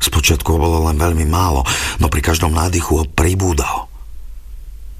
Spočiatku ho bolo len veľmi málo, no pri každom nádychu ho pribúdal.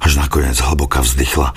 Až nakoniec hlboka vzdychla.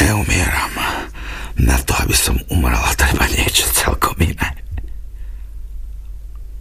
Neumieram. Na to, aby som umrela, treba niečo celkom iné.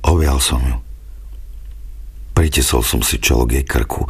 Objal som ju. Pritisol som si čelo k jej krku,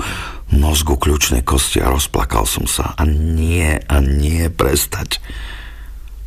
nos ku kľúčnej kosti a rozplakal som sa. A nie, a nie prestať.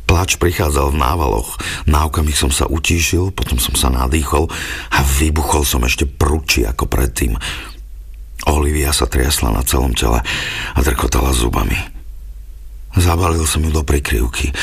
Plač prichádzal v návaloch. Na okamih som sa utíšil, potom som sa nadýchol a vybuchol som ešte prúči ako predtým. Olivia sa triasla na celom tele a drkotala zubami. Zabalil som ju do prikryvky,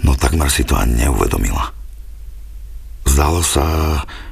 no takmer si to ani neuvedomila. Zdalo sa,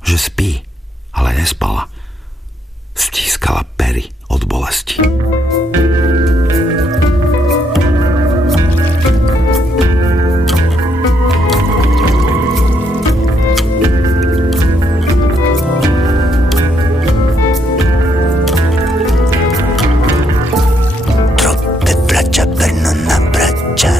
že spí, ale nespala. Stískala pery od bolesti.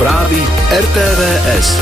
Správy RTVS.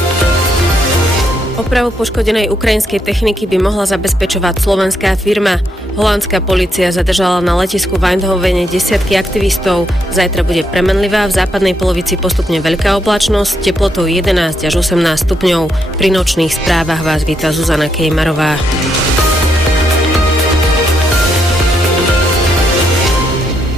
Opravu poškodenej ukrajinskej techniky by mohla zabezpečovať slovenská firma. Holandská policia zadržala na letisku v Eindhovene desiatky aktivistov. Zajtra bude premenlivá, v západnej polovici postupne veľká oblačnosť, teplotou 11 až 18 stupňov. Pri nočných správach vás víta Zuzana Kejmarová.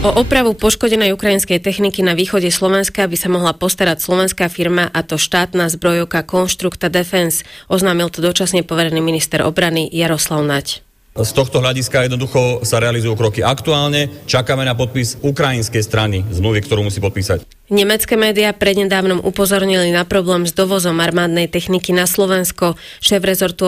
O opravu poškodenej ukrajinskej techniky na východe Slovenska by sa mohla postarať slovenská firma a to štátna zbrojovka Konstrukta Defense, oznámil to dočasne poverený minister obrany Jaroslav Nať. Z tohto hľadiska jednoducho sa realizujú kroky aktuálne. Čakáme na podpis ukrajinskej strany zmluvy, ktorú musí podpísať. Nemecké médiá prednedávnom upozornili na problém s dovozom armádnej techniky na Slovensko. Šéf rezortu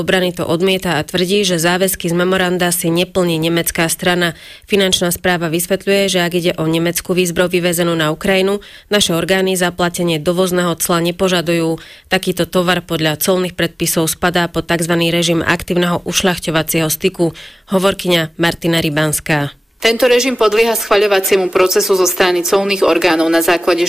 obrany to odmieta a tvrdí, že záväzky z memoranda si neplní nemecká strana. Finančná správa vysvetľuje, že ak ide o nemeckú výzbroj vyvezenú na Ukrajinu, naše orgány zaplatenie dovozného cla nepožadujú. Takýto tovar podľa colných predpisov spadá pod tzv. režim aktívneho ušľachťovacieho styku. Hovorkyňa Martina Rybanská. Tento režim podlieha schvaľovaciemu procesu zo strany colných orgánov na základe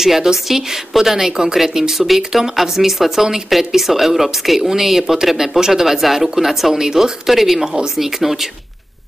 žiadosti podanej konkrétnym subjektom a v zmysle colných predpisov Európskej únie je potrebné požadovať záruku na colný dlh, ktorý by mohol vzniknúť.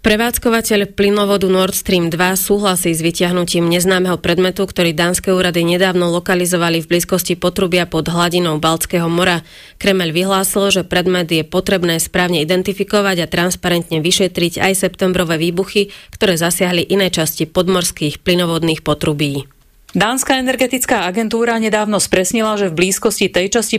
Prevádzkovateľ plynovodu Nord Stream 2 súhlasí s vyťahnutím neznámeho predmetu, ktorý dánske úrady nedávno lokalizovali v blízkosti potrubia pod hladinou Baltského mora. Kremel vyhlásil, že predmet je potrebné správne identifikovať a transparentne vyšetriť aj septembrové výbuchy, ktoré zasiahli iné časti podmorských plynovodných potrubí. Dánska energetická agentúra nedávno spresnila, že v blízkosti tej časti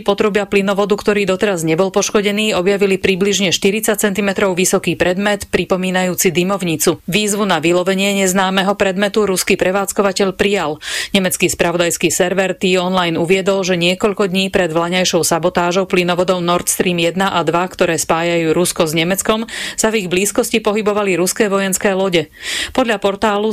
potrubia plynovodu, ktorý doteraz nebol poškodený, objavili približne 40 cm vysoký predmet, pripomínajúci dymovnicu. Výzvu na vylovenie neznámeho predmetu ruský prevádzkovateľ prijal. Nemecký spravodajský server T-Online uviedol, že niekoľko dní pred vlaňajšou sabotážou plynovodov Nord Stream 1 a 2, ktoré spájajú Rusko s Nemeckom, sa v ich blízkosti pohybovali ruské vojenské lode. Podľa portálu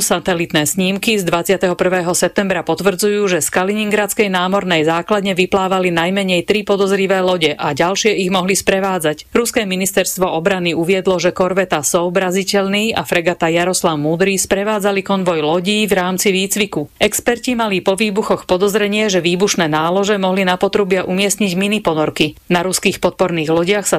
satelitné snímky z 21. septembra septembra potvrdzujú, že z Kaliningradskej námornej základne vyplávali najmenej tri podozrivé lode a ďalšie ich mohli sprevádzať. Ruské ministerstvo obrany uviedlo, že korveta Soubraziteľný a fregata Jaroslav Múdry sprevádzali konvoj lodí v rámci výcviku. Experti mali po výbuchoch podozrenie, že výbušné nálože mohli na potrubia umiestniť mini ponorky. Na ruských podporných lodiach sa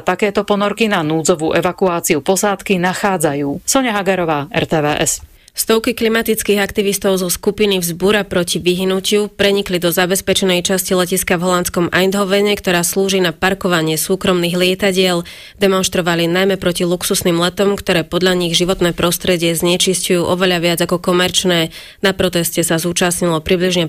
takéto ponorky na núdzovú evakuáciu posádky nachádzajú. Sonia Hagarová, RTVS. Stovky klimatických aktivistov zo skupiny Vzbúra proti vyhnutiu prenikli do zabezpečenej časti letiska v holandskom Eindhovene, ktorá slúži na parkovanie súkromných lietadiel. Demonstrovali najmä proti luxusným letom, ktoré podľa nich životné prostredie znečistujú oveľa viac ako komerčné. Na proteste sa zúčastnilo približne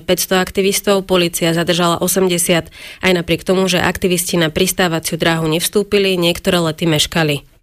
500 aktivistov, policia zadržala 80. Aj napriek tomu, že aktivisti na pristávaciu dráhu nevstúpili, niektoré lety meškali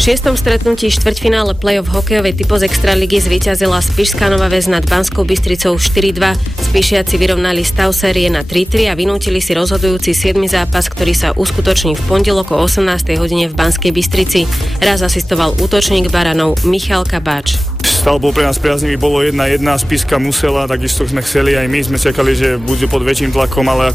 šiestom stretnutí štvrťfinále play-off hokejovej typo z Extraligy zvíťazila Spišská Nová väz nad Banskou Bystricou 4-2. Spišiaci vyrovnali stav série na 3-3 a vynútili si rozhodujúci 7. zápas, ktorý sa uskutoční v pondelok o 18. hodine v Banskej Bystrici. Raz asistoval útočník Baranov Michal Kabáč. Stav pre nás priaznivý, bolo jedna jedna, spiska musela, takisto sme chceli aj my, sme čakali, že budú pod väčším tlakom, ale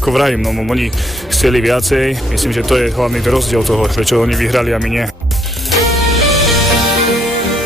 ako vrajím, no oni chceli viacej, myslím, že to je hlavný rozdiel toho, prečo oni vyhrali a my nie.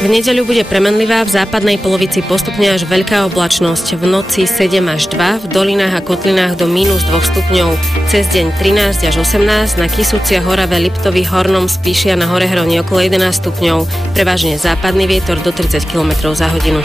V nedeľu bude premenlivá, v západnej polovici postupne až veľká oblačnosť. V noci 7 až 2, v dolinách a kotlinách do minus 2 stupňov. Cez deň 13 až 18, na Kisúcia, Horave, Liptovi, Hornom, Spíšia na Horehroni okolo 11 stupňov. Prevažne západný vietor do 30 km za hodinu.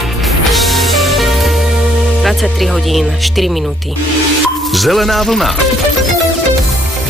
23 hodín, 4 minúty. Zelená vlna.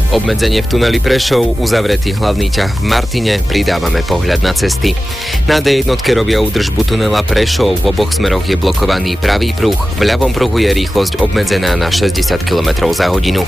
Obmedzenie v tuneli Prešov, uzavretý hlavný ťah v Martine, pridávame pohľad na cesty. Na D1 robia údržbu tunela Prešov, v oboch smeroch je blokovaný pravý pruh, v ľavom pruhu je rýchlosť obmedzená na 60 km za hodinu.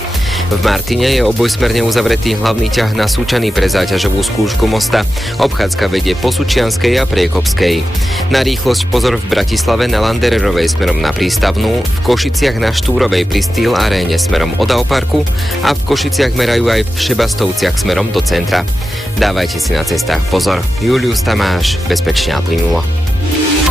V Martine je obojsmerne uzavretý hlavný ťah na Súčany pre záťažovú skúšku mosta. Obchádzka vedie po Sučianskej a Priekopskej. Na rýchlosť pozor v Bratislave na Landererovej smerom na prístavnú, v Košiciach na Štúrovej pri Steel Aréne smerom od Auparku a v Košiciach mera zamerajú aj v Šebastovciach smerom do centra. Dávajte si na cestách pozor. Julius Tamáš, bezpečne a plynulo.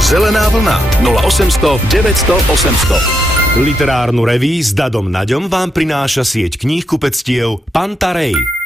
Zelená vlna 0800 900 800 Literárnu reví s Dadom Naďom vám prináša sieť kníh kupectiev Pantarej.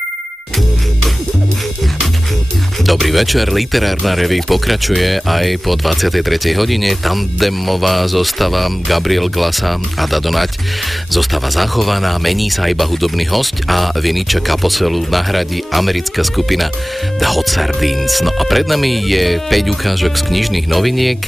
Dobrý večer, literárna reví pokračuje aj po 23. hodine. Tandemová zostava Gabriel Glasa a Dadonať zostáva zachovaná, mení sa iba hudobný host a Viniča Kaposelu nahradí americká skupina The Hot Sardines. No a pred nami je 5 ukážok z knižných noviniek,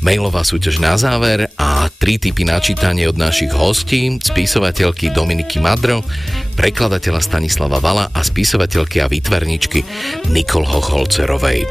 mailová súťaž na záver a tri typy načítanie od našich hostí, spisovateľky Dominiky Madro, prekladateľa Stanislava Vala a spisovateľky a výtvarničky Nikol Hocholcerovej.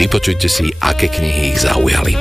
Vypočujte si, aké knihy ich zaujali.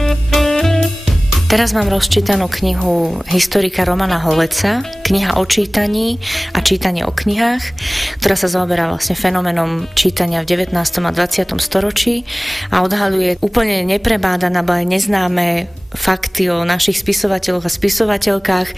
Teraz mám rozčítanú knihu historika Romana Holeca, kniha o čítaní a čítanie o knihách, ktorá sa zaoberá vlastne fenomenom čítania v 19. a 20. storočí a odhaluje úplne neprebádané, ale neznáme fakty o našich spisovateľoch a spisovateľkách,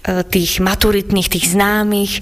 tých maturitných, tých známych, e,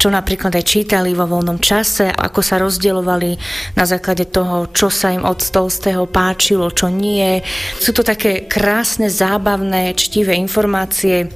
čo napríklad aj čítali vo voľnom čase, ako sa rozdielovali na základe toho, čo sa im od Stolstého páčilo, čo nie. Sú to také krásne, zábavné, čtivé informácie,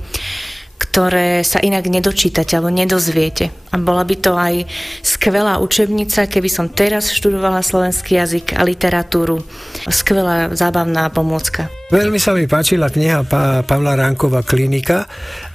ktoré sa inak nedočítate alebo nedozviete. A bola by to aj skvelá učebnica, keby som teraz študovala slovenský jazyk a literatúru. Skvelá zábavná pomôcka. Veľmi sa mi páčila kniha pa- Pavla Ránkova Klinika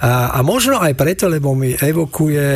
a, a možno aj preto, lebo mi evokuje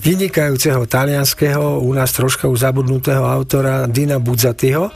vynikajúceho talianského, u nás troška už zabudnutého autora Dina Budzatyho,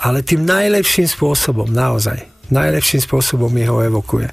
ale tým najlepším spôsobom, naozaj, najlepším spôsobom mi ho evokuje.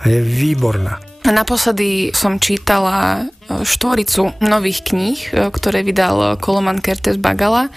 A je výborná. Naposledy som čítala štvoricu nových kníh, e, ktoré vydal Koloman Kertes Bagala.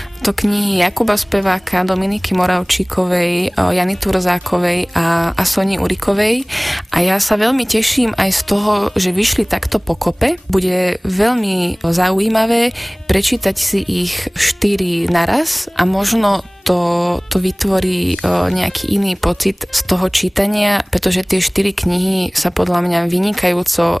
To knihy Jakuba Speváka, Dominiky Moravčíkovej, e, Jany Turzákovej a, a Soni Urikovej. A ja sa veľmi teším aj z toho, že vyšli takto pokope. Bude veľmi zaujímavé prečítať si ich štyri naraz a možno to, to vytvorí nejaký iný pocit z toho čítania, pretože tie štyri knihy sa podľa mňa vynikajúco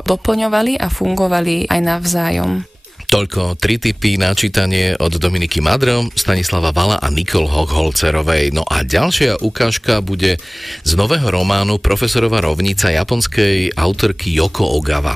doplňovali a fungovali aj navzájom. Toľko tri typy na čítanie od Dominiky Madro, Stanislava Vala a Nikol Hochholcerovej. No a ďalšia ukážka bude z nového románu profesorova rovnica japonskej autorky Yoko Ogawa.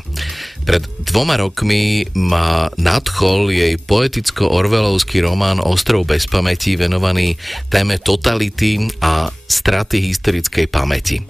Pred dvoma rokmi ma nadchol jej poeticko-orvelovský román Ostrov bez pamäti venovaný téme totality a straty historickej pamäti.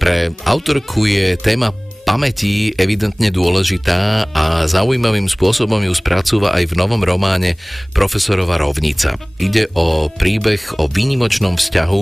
Pre autorku je téma pamäti evidentne dôležitá a zaujímavým spôsobom ju spracúva aj v novom románe Profesorova rovnica. Ide o príbeh o výnimočnom vzťahu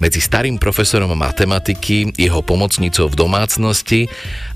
medzi starým profesorom matematiky, jeho pomocnicou v domácnosti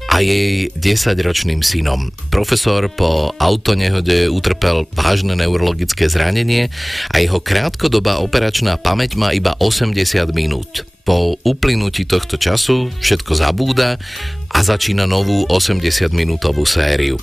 a jej 10-ročným synom. Profesor po autonehode utrpel vážne neurologické zranenie a jeho krátkodobá operačná pamäť má iba 80 minút. Po uplynutí tohto času všetko zabúda a začína novú 80-minútovú sériu.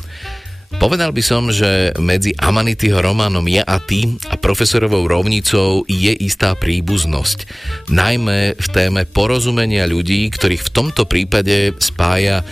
Povedal by som, že medzi Amanityho románom Ja a ty a profesorovou rovnicou je istá príbuznosť. Najmä v téme porozumenia ľudí, ktorých v tomto prípade spája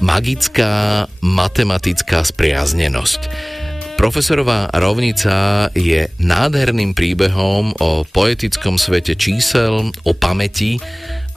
magická matematická spriaznenosť. Profesorová rovnica je nádherným príbehom o poetickom svete čísel, o pamäti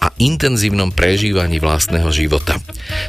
a intenzívnom prežívaní vlastného života.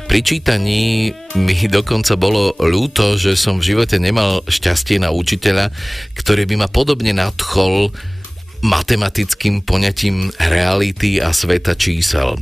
Pri čítaní mi dokonca bolo ľúto, že som v živote nemal šťastie na učiteľa, ktorý by ma podobne nadchol matematickým poňatím reality a sveta čísel.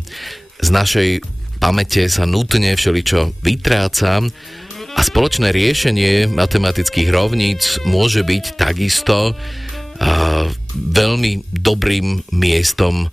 Z našej pamäte sa nutne všeličo vytráca a spoločné riešenie matematických rovníc môže byť takisto a, veľmi dobrým miestom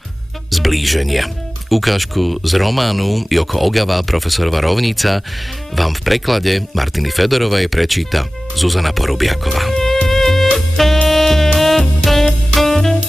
zblíženia. Ukážku z románu Joko Ogava, profesorova rovnica, vám v preklade Martiny Fedorovej prečíta Zuzana Porubiaková.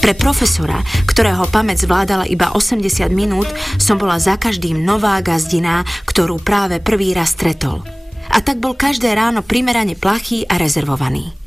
Pre profesora, ktorého pamäť zvládala iba 80 minút, som bola za každým nová gazdina, ktorú práve prvý raz stretol. A tak bol každé ráno primerane plachý a rezervovaný.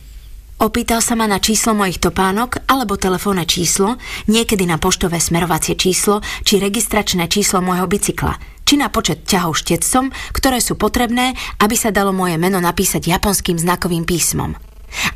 Opýtal sa ma na číslo mojich topánok alebo telefónne číslo, niekedy na poštové smerovacie číslo či registračné číslo môjho bicykla, či na počet ťahov štetcom, ktoré sú potrebné, aby sa dalo moje meno napísať japonským znakovým písmom.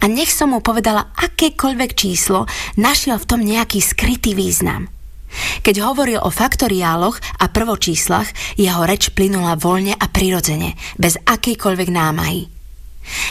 A nech som mu povedala akékoľvek číslo, našiel v tom nejaký skrytý význam. Keď hovoril o faktoriáloch a prvočíslach, jeho reč plynula voľne a prirodzene, bez akejkoľvek námahy.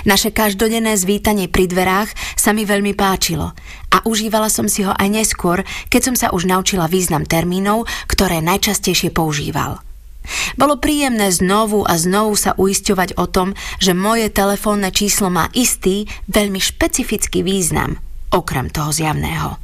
Naše každodenné zvítanie pri dverách sa mi veľmi páčilo a užívala som si ho aj neskôr, keď som sa už naučila význam termínov, ktoré najčastejšie používal. Bolo príjemné znovu a znovu sa uisťovať o tom, že moje telefónne číslo má istý, veľmi špecifický význam, okrem toho zjavného.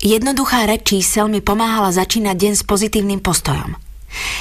Jednoduchá reč čísel mi pomáhala začínať deň s pozitívnym postojom –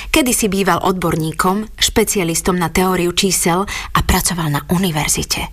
Kedy si býval odborníkom, špecialistom na teóriu čísel a pracoval na univerzite.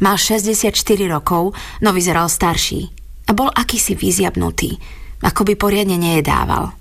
Mal 64 rokov, no vyzeral starší a bol akýsi vyziabnutý, ako by poriadne nejedával.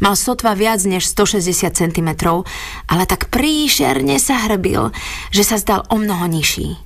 Mal sotva viac než 160 cm, ale tak príšerne sa hrbil, že sa zdal o mnoho nižší.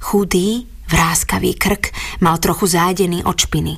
Chudý, vráskavý krk mal trochu zájdený od špiny.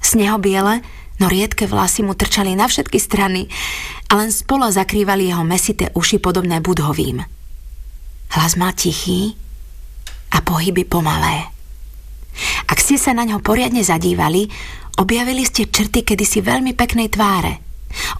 Snehobiele, no riedke vlasy mu trčali na všetky strany a len spola zakrývali jeho mesité uši podobné budhovým. Hlas mal tichý a pohyby pomalé. Ak ste sa na ňo poriadne zadívali, objavili ste črty kedysi veľmi peknej tváre.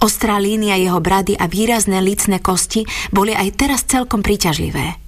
Ostrá línia jeho brady a výrazné lícne kosti boli aj teraz celkom príťažlivé.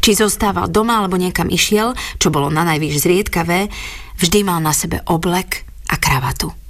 Či zostával doma alebo niekam išiel, čo bolo na najvyš zriedkavé, vždy mal na sebe oblek a kravatu.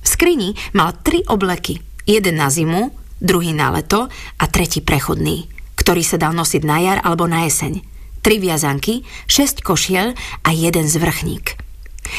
V skrini mal tri obleky. Jeden na zimu, druhý na leto a tretí prechodný, ktorý sa dal nosiť na jar alebo na jeseň. Tri viazanky, šesť košiel a jeden zvrchník.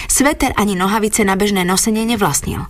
Sveter ani nohavice na bežné nosenie nevlastnil.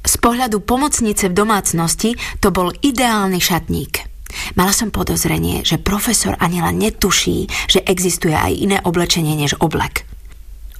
Z pohľadu pomocnice v domácnosti to bol ideálny šatník. Mala som podozrenie, že profesor ani len netuší, že existuje aj iné oblečenie než oblek.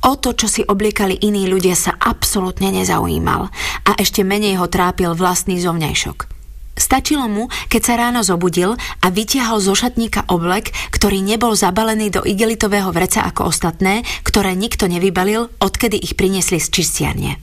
O to, čo si obliekali iní ľudia, sa absolútne nezaujímal a ešte menej ho trápil vlastný zovňajšok. Stačilo mu, keď sa ráno zobudil a vytiahol zo šatníka oblek, ktorý nebol zabalený do igelitového vreca ako ostatné, ktoré nikto nevybalil, odkedy ich priniesli z čistiarne.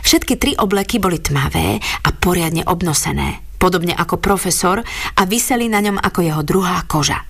Všetky tri obleky boli tmavé a poriadne obnosené, podobne ako profesor a vyseli na ňom ako jeho druhá koža.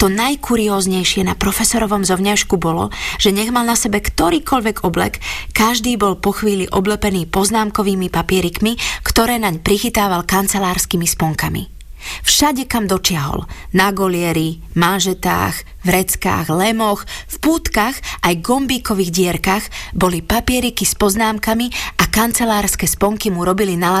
To najkurióznejšie na profesorovom zovňažku bolo, že nech mal na sebe ktorýkoľvek oblek, každý bol po chvíli oblepený poznámkovými papierikmi, ktoré naň prichytával kancelárskymi sponkami. Všade, kam dočiahol, na golieri, manžetách, vreckách, lemoch, v pútkach aj gombíkových dierkach boli papieriky s poznámkami a kancelárske sponky mu robili na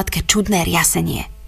látke čudné riasenie.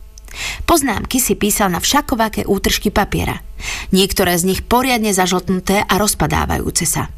Poznámky si písal na všakovaké útržky papiera. Niektoré z nich poriadne zažltnuté a rozpadávajúce sa.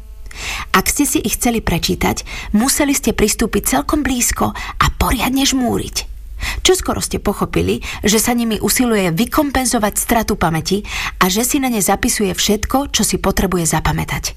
Ak ste si ich chceli prečítať, museli ste pristúpiť celkom blízko a poriadne žmúriť. Čoskoro ste pochopili, že sa nimi usiluje vykompenzovať stratu pamäti a že si na ne zapisuje všetko, čo si potrebuje zapamätať.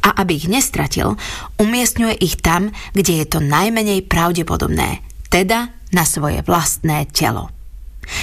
A aby ich nestratil, umiestňuje ich tam, kde je to najmenej pravdepodobné, teda na svoje vlastné telo.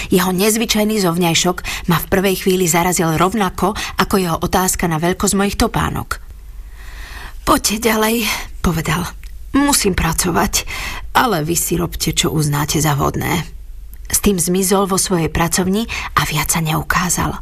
Jeho nezvyčajný zovňajšok ma v prvej chvíli zarazil rovnako ako jeho otázka na veľkosť mojich topánok. Poďte ďalej, povedal. Musím pracovať, ale vy si robte, čo uznáte za vhodné. S tým zmizol vo svojej pracovni a viac sa neukázal.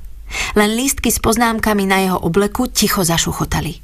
Len lístky s poznámkami na jeho obleku ticho zašuchotali.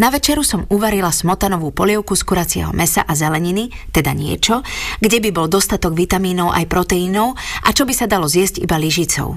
Na večeru som uvarila smotanovú polievku z kuracieho mesa a zeleniny, teda niečo, kde by bol dostatok vitamínov aj proteínov a čo by sa dalo zjesť iba lyžicou.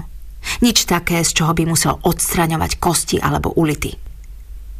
Nič také, z čoho by musel odstraňovať kosti alebo ulity.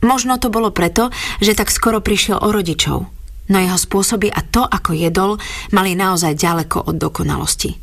Možno to bolo preto, že tak skoro prišiel o rodičov, no jeho spôsoby a to, ako jedol, mali naozaj ďaleko od dokonalosti.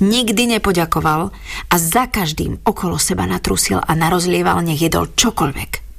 Nikdy nepoďakoval a za každým okolo seba natrusil a narozlieval, nech jedol čokoľvek –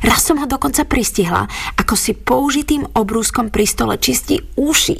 Raz som ho dokonca pristihla, ako si použitým obrúskom pri stole čistí uši.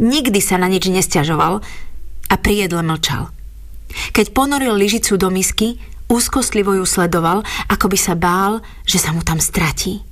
Nikdy sa na nič nesťažoval a pri jedle mlčal. Keď ponoril lyžicu do misky, úzkostlivo ju sledoval, ako by sa bál, že sa mu tam stratí.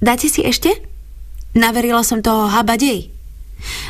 Dáte si ešte? Naverila som toho habadej.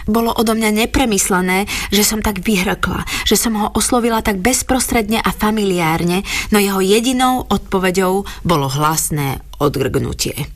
Bolo odo mňa nepremyslené, že som tak vyhrkla, že som ho oslovila tak bezprostredne a familiárne, no jeho jedinou odpoveďou bolo hlasné odgrgnutie.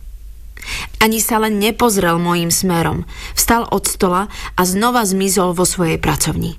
Ani sa len nepozrel mojim smerom. Vstal od stola a znova zmizol vo svojej pracovni.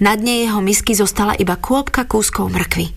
Na dne jeho misky zostala iba kôpka kúskov mrkvy.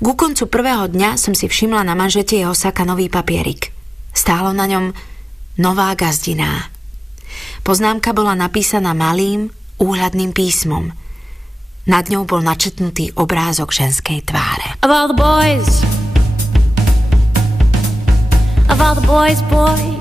Ku koncu prvého dňa som si všimla na manžete jeho saka nový papierik. Stálo na ňom nová gazdiná. Poznámka bola napísaná malým, úhľadným písmom. Nad ňou bol načetnutý obrázok ženskej tváre. Of all the boys Of all the boys, boys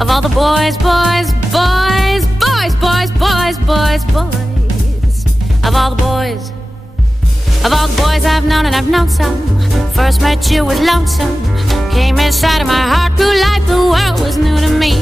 Of all the boys, boys, boys Boys, boys, boys, boys, boys Of all the boys Of all the boys I've known and I've known some First met you was lonesome Came inside of my heart, grew like the world was new to me.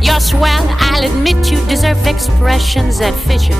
You're swell, I'll admit you deserve expressions that fit you.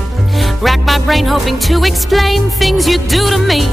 Rack my brain hoping to explain things you do to me.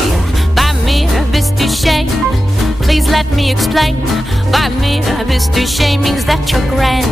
By mere du shame, please let me explain. By mere du shame means that you're grand.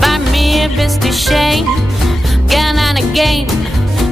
By mere du shame, again and again,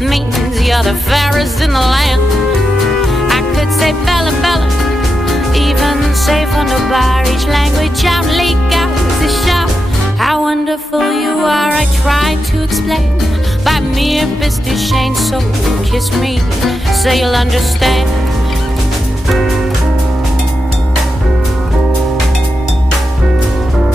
means you're the fairest in the land. I could say Bella Bella even safe on the bar. Each language leak out the shout. How wonderful you are, I try to explain by mere business shame. So kiss me, so you'll understand.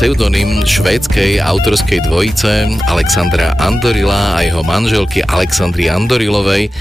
Pseudonym švédskej autorskej dvojice Alexandra Andorila a jeho manželky Alexandry Andorilovej,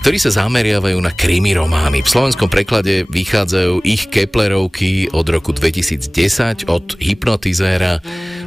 ktorí sa zameriavajú na krimi romány. V slovenskom preklade vychádzajú ich Keplerovky od roku 2010 od Hypnotizéra,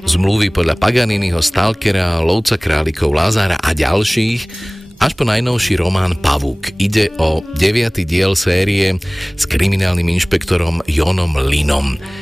zmluvy podľa Paganiniho, Stalkera, Lovca králikov, Lázára a ďalších, až po najnovší román Pavúk. Ide o deviatý diel série s kriminálnym inšpektorom Jonom Linom.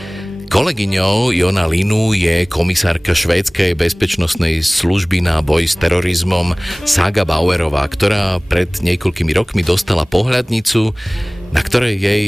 Kolegyňou Jona Linu je komisárka švédskej bezpečnostnej služby na boj s terorizmom Saga Bauerová, ktorá pred niekoľkými rokmi dostala pohľadnicu, na ktorej jej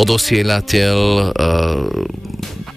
odosielateľ e,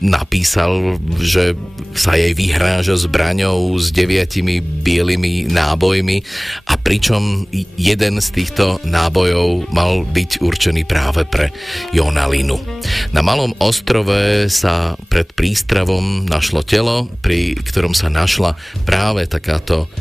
napísal, že sa jej vyhráža zbraňou s deviatimi bielými nábojmi a pričom jeden z týchto nábojov mal byť určený práve pre Jonalinu. Na malom ostrove sa pred prístravom našlo telo, pri ktorom sa našla práve takáto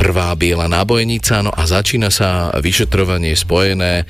prvá biela nábojnica, no a začína sa vyšetrovanie spojené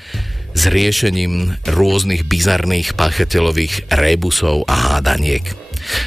s riešením rôznych bizarných pachateľových rebusov a hádaniek.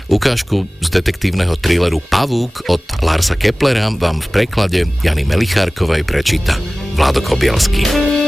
Ukážku z detektívneho thrilleru Pavúk od Larsa Keplera vám v preklade Jany Melichárkovej prečíta Vlado Kobielský.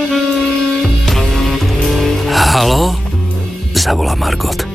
Halo? Zavolá Margot.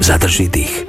Zadrží dých.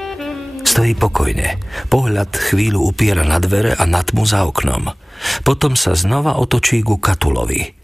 Stojí pokojne. Pohľad chvíľu upiera na dvere a na tmu za oknom. Potom sa znova otočí ku Katulovi.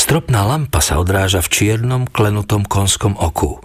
Stropná lampa sa odráža v čiernom klenutom konskom oku.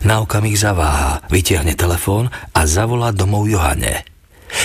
Na okamih zaváha, vytiahne telefón a zavolá domov Johane.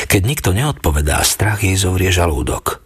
Keď nikto neodpovedá, strach jej zovrie žalúdok.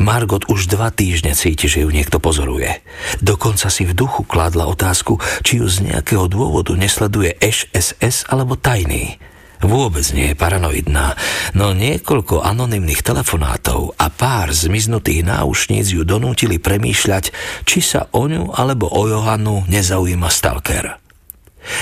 Margot už dva týždne cíti, že ju niekto pozoruje. Dokonca si v duchu kládla otázku, či ju z nejakého dôvodu nesleduje SSS alebo tajný. Vôbec nie je paranoidná, no niekoľko anonymných telefonátov a pár zmiznutých náušníc ju donútili premýšľať, či sa o ňu alebo o Johanu nezaujíma stalker.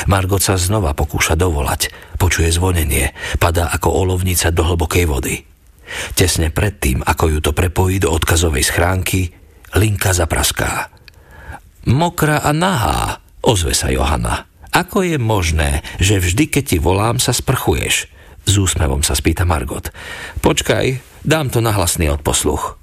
Margot sa znova pokúša dovolať, počuje zvonenie, padá ako olovnica do hlbokej vody. Tesne predtým, ako ju to prepojí do odkazovej schránky, linka zapraská. Mokrá a nahá, ozve sa Johana. Ako je možné, že vždy, keď ti volám, sa sprchuješ? S úsmevom sa spýta Margot. Počkaj, dám to na hlasný odposluch.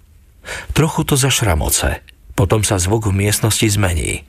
Trochu to zašramoce. Potom sa zvuk v miestnosti zmení.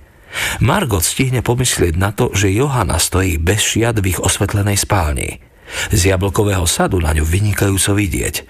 Margot stihne pomyslieť na to, že Johana stojí bez šiat v ich osvetlenej spálni. Z jablkového sadu na ňu vynikajúco vidieť.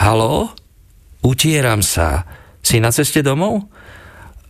Halo? Utieram sa. Si na ceste domov?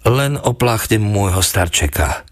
Len opláchnem môjho starčeka.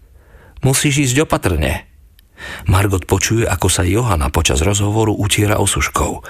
Musíš ísť opatrne. Margot počuje, ako sa Johana počas rozhovoru utiera osuškou. E,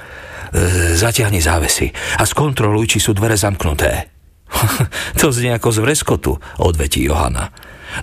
zatiahni závesy a skontroluj, či sú dvere zamknuté. to znie ako z vreskotu, odvetí Johana.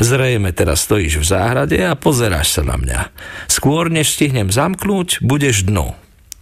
Zrejme teraz stojíš v záhrade a pozeráš sa na mňa. Skôr než stihnem zamknúť, budeš dnu.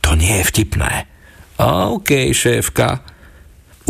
To nie je vtipné. OK, šéfka.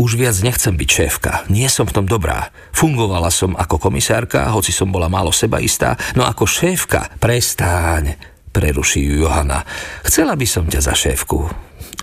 Už viac nechcem byť šéfka. Nie som v tom dobrá. Fungovala som ako komisárka, hoci som bola málo sebaistá, no ako šéfka, prestáň, preruší ju Johana. Chcela by som ťa za šéfku.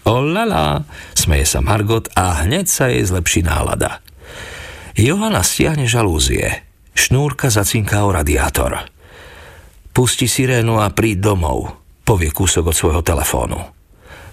Olala, smeje sa Margot a hneď sa jej zlepší nálada. Johana stiahne žalúzie. Šnúrka zacinká o radiátor. Pusti sirénu a príď domov, povie kúsok od svojho telefónu.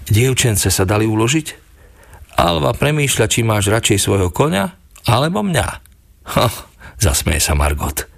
Dievčence sa dali uložiť? Alva premýšľa, či máš radšej svojho koňa, alebo mňa. Ha, zasmeje sa Margot.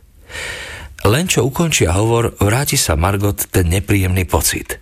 Len čo ukončia hovor, vráti sa Margot ten nepríjemný pocit.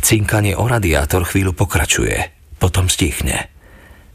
Cinkanie o radiátor chvíľu pokračuje, potom stichne.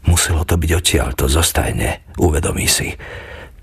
Muselo to byť odtiaľ, to zostajne, uvedomí si.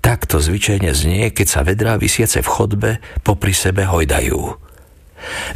Takto zvyčajne znie, keď sa vedrá vysiace v chodbe popri sebe hojdajú.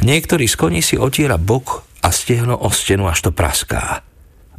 Niektorý z koní si otiera bok a stiehno o stenu až to praská.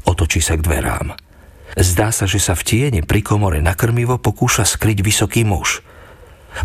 Otočí sa k dverám. Zdá sa, že sa v tieni pri komore na krmivo pokúša skryť vysoký muž.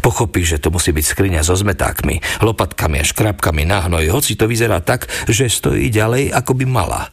Pochopí, že to musí byť skriňa so zmetákmi, lopatkami a škrabkami na hnoj, hoci to vyzerá tak, že stojí ďalej, ako by mala.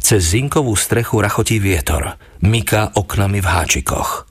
Cez zinkovú strechu rachotí vietor, myká oknami v háčikoch.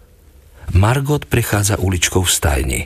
Margot prechádza uličkou v stajni.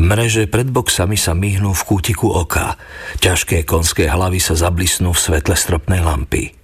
Mreže pred boxami sa myhnú v kútiku oka. Ťažké konské hlavy sa zablisnú v svetle stropnej lampy.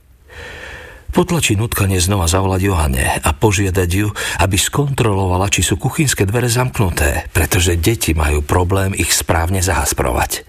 Potlačí nutkanie znova zavolať Johane a požiadať ju, aby skontrolovala, či sú kuchynské dvere zamknuté, pretože deti majú problém ich správne zahasprovať.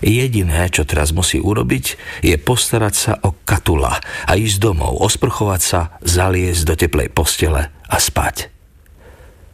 Jediné, čo teraz musí urobiť, je postarať sa o Katula a ísť domov, osprchovať sa, zaliesť do teplej postele a spať.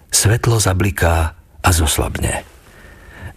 Svetlo zabliká a zoslabne.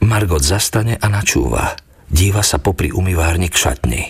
Margot zastane a načúva. Díva sa popri umývárni k šatni.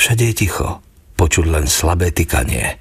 Všade je ticho, počuť len slabé tykanie.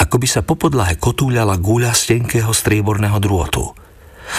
Ako by sa po podlahe kotúľala gúľa z tenkého strieborného drôtu.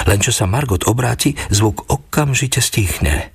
Len čo sa Margot obráti, zvuk okamžite stichne.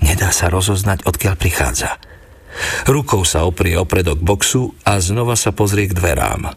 Nedá sa rozoznať, odkiaľ prichádza. Rukou sa oprie o predok boxu a znova sa pozrie k dverám.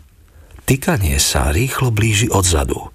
Tykanie sa rýchlo blíži odzadu.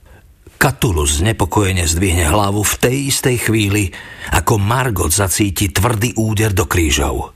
Katulus znepokojene zdvihne hlavu v tej istej chvíli, ako Margot zacíti tvrdý úder do krížov.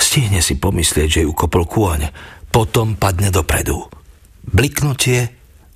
Stihne si pomyslieť, že ju kopol kôň, potom padne dopredu. Bliknutie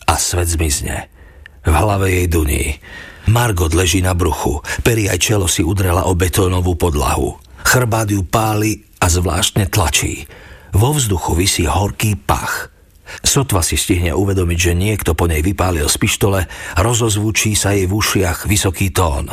a svet zmizne. V hlave jej duní. Margot leží na bruchu, peri aj čelo si udrela o betónovú podlahu. Chrbát ju páli a zvláštne tlačí. Vo vzduchu vysí horký pach – Sotva si stihne uvedomiť, že niekto po nej vypálil z pištole, rozozvučí sa jej v ušiach vysoký tón.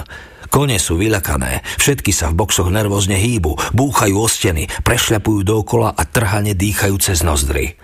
Kone sú vyľakané, všetky sa v boxoch nervózne hýbu, búchajú o steny, prešľapujú dookola a trhane dýchajú cez nozdry.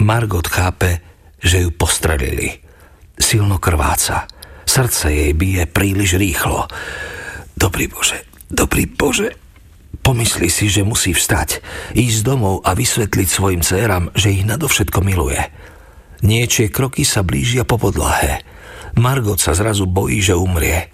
Margot chápe, že ju postrelili. Silno krváca. Srdce jej bije príliš rýchlo. Dobrý Bože, dobrý Bože. Pomyslí si, že musí vstať, ísť domov a vysvetliť svojim dcerám, že ich nadovšetko miluje. Niečie kroky sa blížia po podlahe. Margot sa zrazu bojí, že umrie.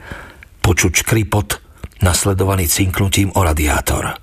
Počuť škripot, nasledovaný cinknutím o radiátor.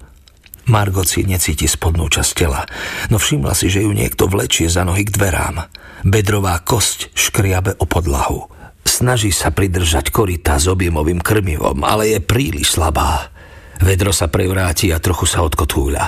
Margot si necíti spodnú časť tela, no všimla si, že ju niekto vlečie za nohy k dverám. Bedrová kosť škriabe o podlahu. Snaží sa pridržať korita s objemovým krmivom, ale je príliš slabá. Vedro sa prevráti a trochu sa odkotúľa.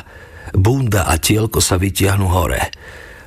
Bunda a tielko sa vytiahnu hore.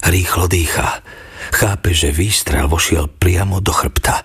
Rýchlo dýcha. Chápe, že výstrel vošiel priamo do chrbta.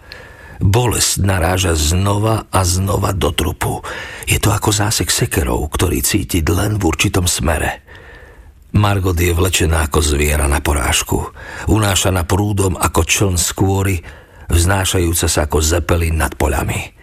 Bolesť naráža znova a znova do trupu. Je to ako zásek sekerov, ktorý cíti len v určitom smere. Margot je vlečená ako zviera na porážku. Unášaná prúdom ako čln skôry, vznášajúca sa ako zepelin nad poľami.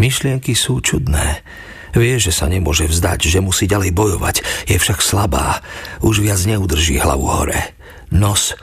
Myšlienky sú čudné. Vie, že sa nemôže vzdať, že musí ďalej bojovať, je však slabá. Už viac neudrží hlavu hore. Nos,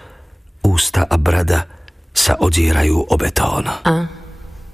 ústa a brada sa odierajú o betón. Un,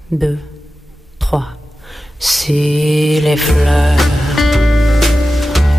deux, trois. Si les fleurs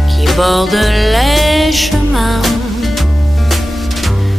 qui bordent les chemins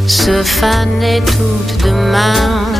se fanaient toutes demain,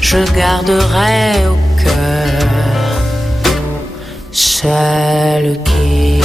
je garderai au celle qui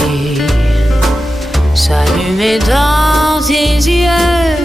s'allumait dans tes yeux.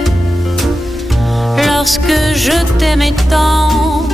Lorsque je t'aimais tant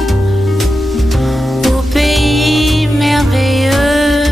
au pays merveilleux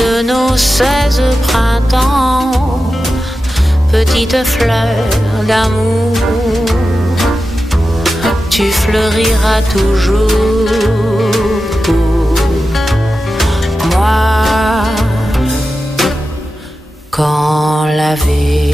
de nos seize printemps, petite fleur d'amour, tu fleuriras toujours quand la vie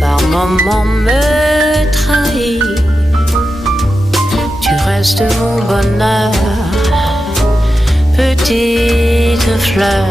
par moments me trahit, tu restes mon bonheur, petite fleur.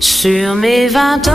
Sur mes vingt ans,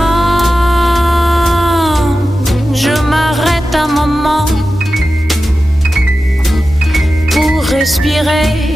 je m'arrête un moment pour respirer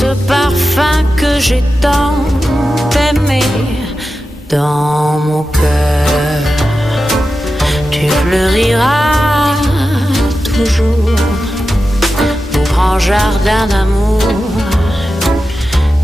ce parfum que j'ai tant aimé dans mon cœur. Tu fleuriras toujours mon grand jardin d'amour,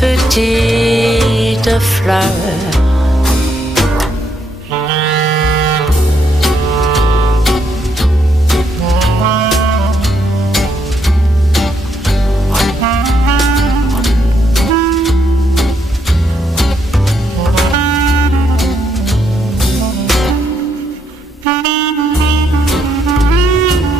petite fleur.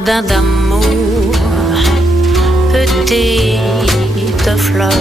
Jardin d'amour, petite fleur.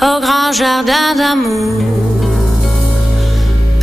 Au grand jardin d'amour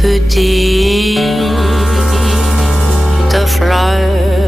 petite fleur.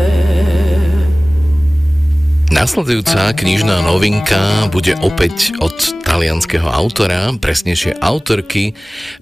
Nasledujúca knižná novinka bude opäť od talianského autora, presnejšie autorky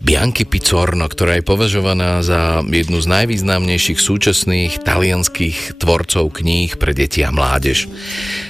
Bianky Pizzorno, ktorá je považovaná za jednu z najvýznamnejších súčasných talianských tvorcov kníh pre deti a mládež.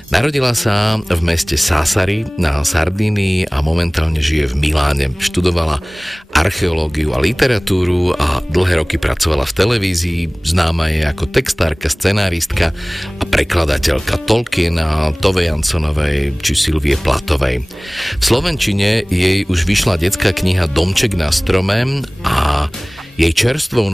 Narodila sa v meste Sassari na Sardínii a momentálne žije v Miláne. Študovala archeológiu a literatúru a dlhé roky pracovala v televízii. Známa je ako textárka, scenáristka a prekladateľka Tolkiena, Tove Jansonovej či Silvie Platovej. V Slovenčine jej už vyšla detská kniha Domček na strome a jej čerstvou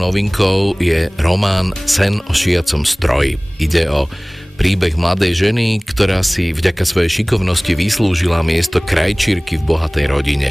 novinkou je román Sen o šijacom stroji. Ide o príbeh mladej ženy, ktorá si vďaka svojej šikovnosti vyslúžila miesto krajčírky v bohatej rodine.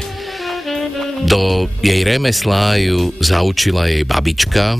Do jej remesla ju zaučila jej babička,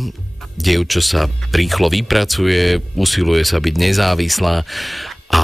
dievča sa rýchlo vypracuje, usiluje sa byť nezávislá a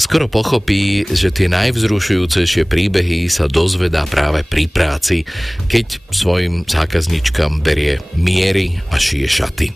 skoro pochopí, že tie najvzrušujúcejšie príbehy sa dozvedá práve pri práci, keď svojim zákazničkám berie miery a šije šaty.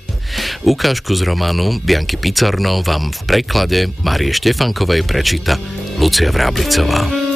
Ukážku z románu Bianky Picorno vám v preklade Marie Štefankovej prečíta Lucia Vráblicová.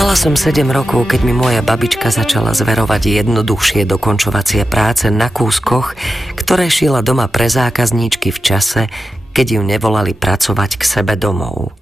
Mala som 7 rokov, keď mi moja babička začala zverovať jednoduchšie dokončovacie práce na kúskoch, ktoré šila doma pre zákazníčky v čase, keď ju nevolali pracovať k sebe domov.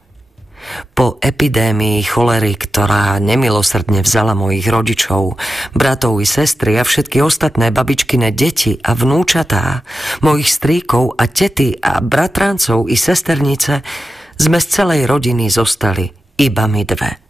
Po epidémii cholery, ktorá nemilosrdne vzala mojich rodičov, bratov i sestry a všetky ostatné babičkine deti a vnúčatá, mojich stríkov a tety a bratrancov i sesternice, sme z celej rodiny zostali iba my dve –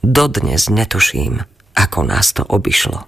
Dodnes netuším, ako nás to obišlo.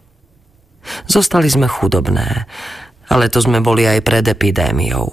Zostali sme chudobné, ale to sme boli aj pred epidémiou.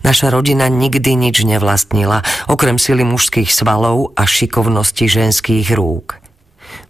Naša rodina nikdy nič nevlastnila, okrem sily mužských svalov a šikovnosti ženských rúk.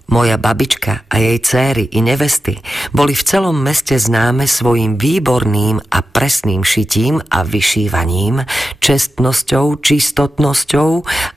Moja babička a jej céry i nevesty boli v celom meste známe svojim výborným a presným šitím a vyšívaním, čestnosťou, čistotnosťou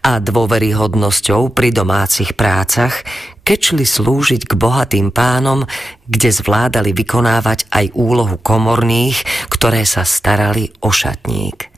a dôveryhodnosťou pri domácich prácach, keď šli slúžiť k bohatým pánom, kde zvládali vykonávať aj úlohu komorných, ktoré sa starali o šatník.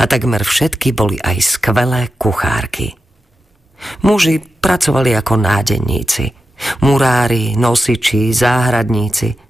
A takmer všetky boli aj skvelé kuchárky. Muži pracovali ako nádenníci, murári, nosiči, záhradníci.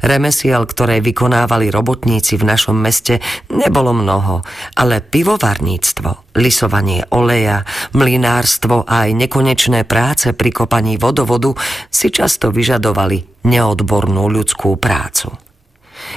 Remesiel, ktoré vykonávali robotníci v našom meste, nebolo mnoho, ale pivovarníctvo, lisovanie oleja, mlinárstvo a aj nekonečné práce pri kopaní vodovodu si často vyžadovali neodbornú ľudskú prácu.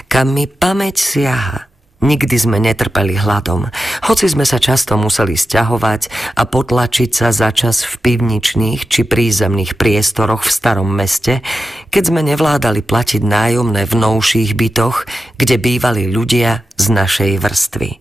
Kam mi pamäť siaha, Nikdy sme netrpeli hladom, hoci sme sa často museli stiahovať a potlačiť sa za čas v pivničných či prízemných priestoroch v starom meste, keď sme nevládali platiť nájomné v novších bytoch, kde bývali ľudia z našej vrstvy.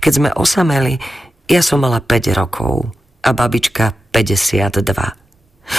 Keď sme osameli, ja som mala 5 rokov a babička 52.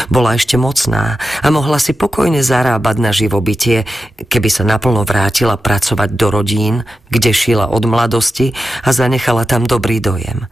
Bola ešte mocná a mohla si pokojne zarábať na živobytie, keby sa naplno vrátila pracovať do rodín, kde šila od mladosti a zanechala tam dobrý dojem.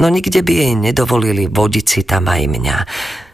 No nikde by jej nedovolili vodiť si tam aj mňa.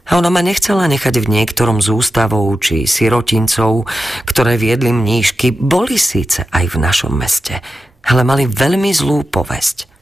A ona ma nechcela nechať v niektorom z ústavov či sirotincov, ktoré viedli mníšky, boli síce aj v našom meste, ale mali veľmi zlú povesť.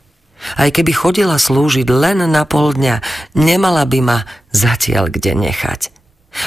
Aj keby chodila slúžiť len na pol dňa, nemala by ma zatiaľ kde nechať.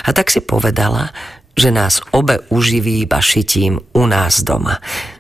A tak si povedala, že nás obe uživí iba šitím u nás doma.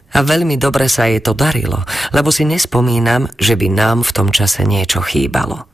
A veľmi dobre sa jej to darilo, lebo si nespomínam, že by nám v tom čase niečo chýbalo.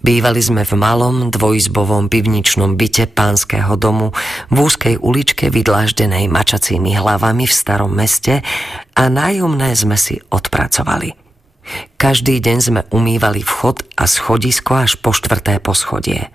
Bývali sme v malom dvojizbovom pivničnom byte pánskeho domu v úzkej uličke vydláždenej mačacími hlavami v starom meste a nájomné sme si odpracovali – každý deň sme umývali vchod a schodisko až po štvrté poschodie.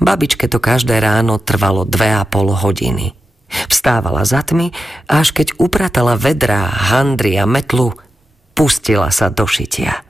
Babičke to každé ráno trvalo dve a pol hodiny. Vstávala za tmy a až keď upratala vedrá, handry a metlu, pustila sa do šitia.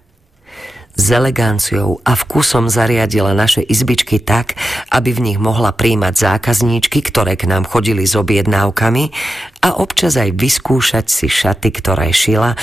S eleganciou a vkusom zariadila naše izbičky tak, aby v nich mohla príjmať zákazníčky, ktoré k nám chodili s objednávkami a občas aj vyskúšať si šaty, ktoré šila,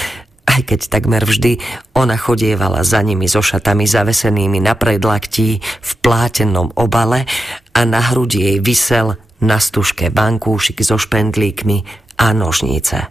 aj keď takmer vždy ona chodievala za nimi so šatami zavesenými na predlaktí v plátenom obale a na hrudi jej vysel na stužke bankúšik so špendlíkmi a nožnice.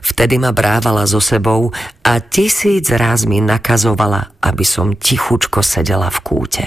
Vtedy ma brávala so sebou a tisíc ráz mi nakazovala, aby som tichučko sedela v kúte.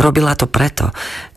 Robila to preto,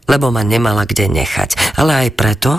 lebo ma nemala kde nechať, ale aj preto,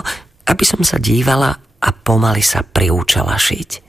aby som sa dívala a pomaly sa priúčala šiť.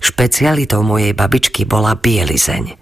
Špecialitou mojej babičky bola bielizeň.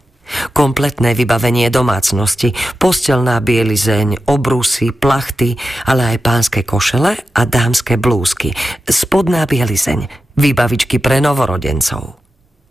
Kompletné vybavenie domácnosti, postelná bielizeň, obrusy, plachty, ale aj pánske košele a dámske blúzky, spodná bielizeň, vybavičky pre novorodencov.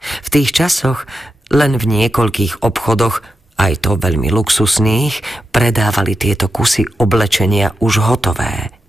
V tých časoch len v niekoľkých obchodoch, aj to veľmi luxusných, predávali tieto kusy oblečenia už hotové –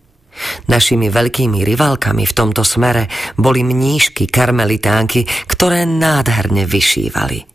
Našimi veľkými rivalkami v tomto smere boli mníšky karmelitánky, ktoré nádherne vyšívali.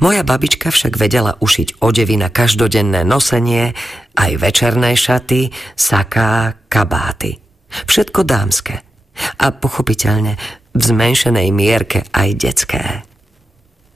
Moja babička však vedela ušiť odevy na každodenné nosenie, aj večerné šaty, saká, kabáty. Všetko dámske. A pochopiteľne v zmenšenej mierke aj detské.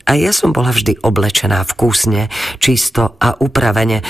A ja som bola vždy oblečená vkusne, čisto a upravene,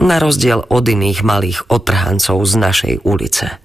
na rozdiel od iných malých otrhancov z našej ulice.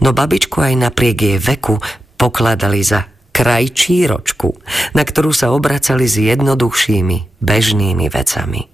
No babičku aj napriek jej veku pokladali za krajčíročku, na ktorú sa obracali s jednoduchšími, bežnými vecami.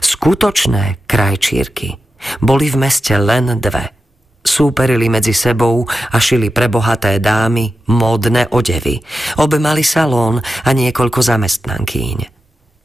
Skutočné krajčírky boli v meste len dve. Súperili medzi sebou a šili pre bohaté dámy módne odevy. Obe mali salón a niekoľko zamestnankýň.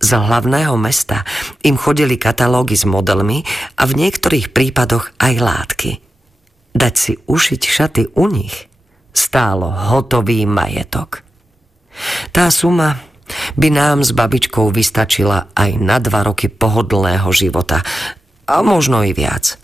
Z hlavného mesta im chodili katalógy s modelmi a v niektorých prípadoch aj látky. Dať si ušiť šaty u nich stálo hotový majetok. Tá suma by nám s babičkou vystačila aj na dva roky pohodlného života a možno i viac.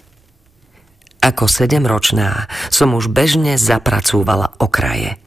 Ako sedemročná som už bežne zapracúvala okraje.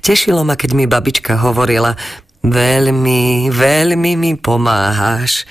Tešilo ma, keď mi babička hovorila, veľmi, veľmi mi pomáhaš.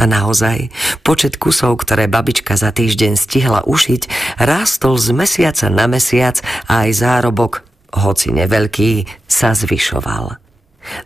A naozaj, počet kusov, ktoré babička za týždeň stihla ušiť, rástol z mesiaca na mesiac a aj zárobok, hoci neveľký, sa zvyšoval.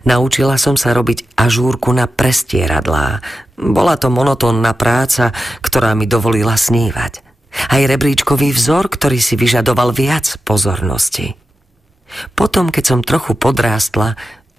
Naučila som sa robiť ažúrku na prestieradlá. Bola to monotónna práca, ktorá mi dovolila snívať. Aj rebríčkový vzor, ktorý si vyžadoval viac pozornosti. Potom, keď som trochu podrástla,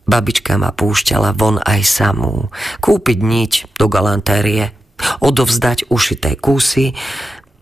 babička ma púšťala von aj samú. Kúpiť niť do galantérie, odovzdať ušité kusy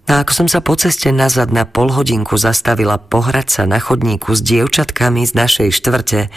a ako som sa po ceste nazad na polhodinku zastavila pohrať sa na chodníku s dievčatkami z našej štvrte,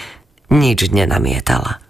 nič nenamietala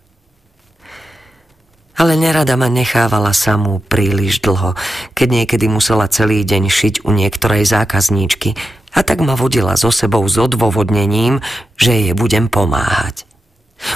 ale nerada ma nechávala samú príliš dlho, keď niekedy musela celý deň šiť u niektorej zákazníčky a tak ma vodila so sebou s odôvodnením, že jej budem pomáhať.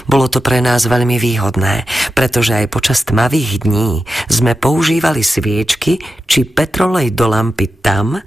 Bolo to pre nás veľmi výhodné, pretože aj počas tmavých dní sme používali sviečky či petrolej do lampy tam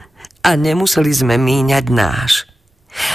a nemuseli sme míňať náš.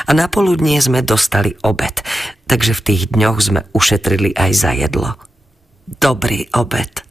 A na poludnie sme dostali obed, takže v tých dňoch sme ušetrili aj za jedlo dobrý obed.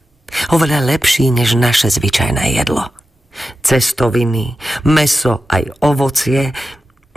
Oveľa lepší než naše zvyčajné jedlo. Cestoviny, meso aj ovocie.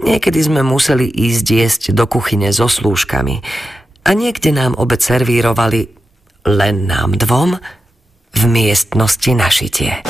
Niekedy sme museli ísť jesť do kuchyne so slúžkami. A niekde nám obed servírovali len nám dvom v miestnosti našitie.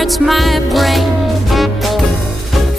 Hurts my brain.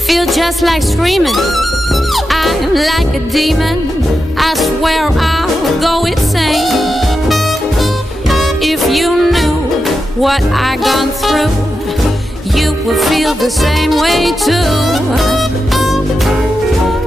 Feel just like screaming. I'm like a demon. I swear I'll go insane. If you knew what I've gone through, you would feel the same way too.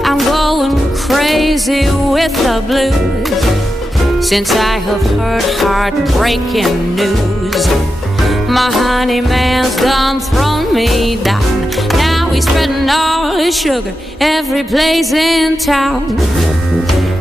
I'm going crazy with the blues since I have heard heartbreaking news. My honey man's done thrown me down. Now he's spreading all his sugar every place in town.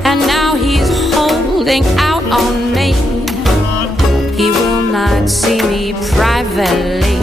And now he's holding out on me. He will not see me privately.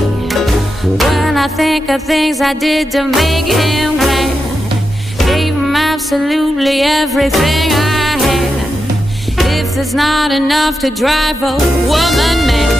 When I think of things I did to make him glad, gave him absolutely everything I had. If there's not enough to drive a woman mad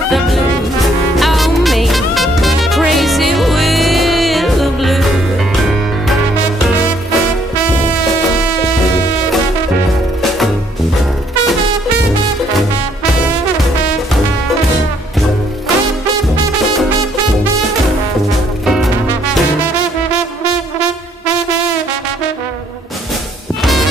the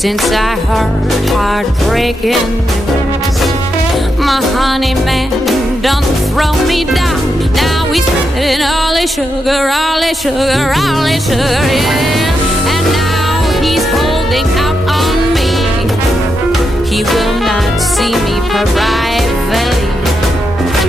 since I heard heartbreaking news. My honey man done throw me down. Now he's spending all his sugar, all his sugar, all his sugar, yeah. And now he's holding out on me. He will not see me privately.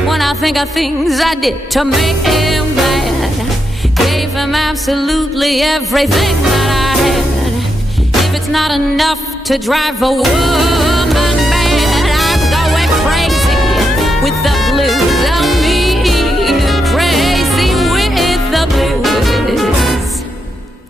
When I think of things I did to make him mad, gave him absolutely everything that I had. It's not enough to drive a woman mad, I'm going crazy with the blues. I'm me crazy with the blues.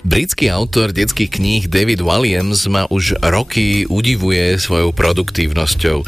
Britský autor detských kníh David Williams ma už roky udivuje svojou produktívnosťou.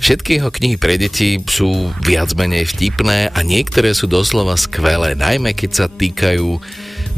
Všetky jeho knihy pre deti sú viac menej vtipné a niektoré sú doslova skvelé, najmä keď sa týkajú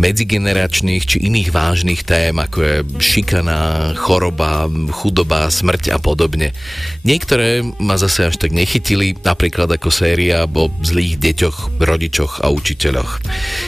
medzigeneračných či iných vážnych tém, ako je šikana, choroba, chudoba, smrť a podobne. Niektoré ma zase až tak nechytili, napríklad ako séria o zlých deťoch, rodičoch a učiteľoch.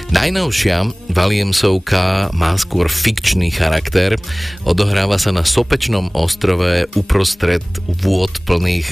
Najnovšia Williamsovka má skôr fikčný charakter, odohráva sa na sopečnom ostrove uprostred vôd plných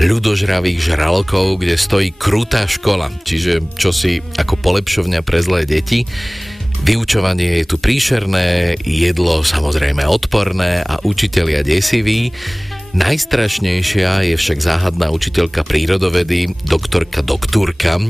ľudožravých žralkov, kde stojí krutá škola, čiže čosi ako polepšovňa pre zlé deti. Vyučovanie je tu príšerné, jedlo samozrejme odporné a učitelia desiví. Najstrašnejšia je však záhadná učiteľka prírodovedy, doktorka doktúrka,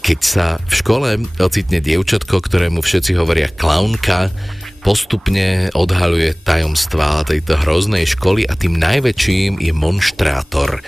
keď sa v škole ocitne dievčatko, ktorému všetci hovoria klaunka, postupne odhaľuje tajomstvá tejto hroznej školy a tým najväčším je monštrátor,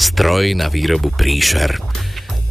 stroj na výrobu príšer.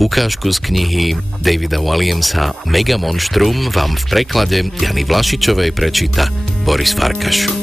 Ukážku z knihy Davida Williamsa Mega Monstrum vám v preklade Jany Vlašičovej prečíta Boris Farkaš.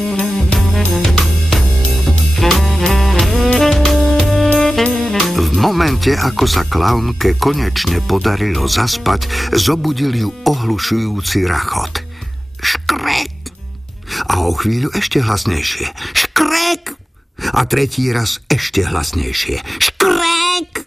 V momente, ako sa klaunke konečne podarilo zaspať, zobudil ju ohlušujúci rachot. Škrek! A o chvíľu ešte hlasnejšie. Škrek! A tretí raz ešte hlasnejšie. Škrek!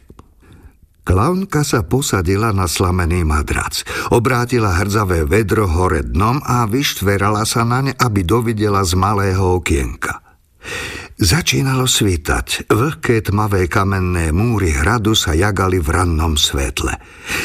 Klaunka sa posadila na slamený madrac, obrátila hrzavé vedro hore dnom a vyštverala sa na ne, aby dovidela z malého okienka. Začínalo svítať. Vlhké tmavé kamenné múry hradu sa jagali v rannom svetle.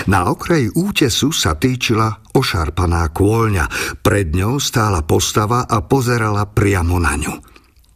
Na okraji útesu sa týčila ošarpaná kôľňa. Pred ňou stála postava a pozerala priamo na ňu.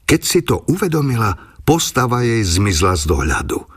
Keď si to uvedomila, postava jej zmizla z dohľadu.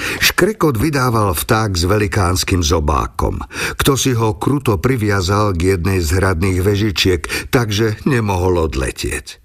Škrekot vydával vták s velikánskym zobákom. Kto si ho kruto priviazal k jednej z hradných vežičiek, takže nemohol odletieť.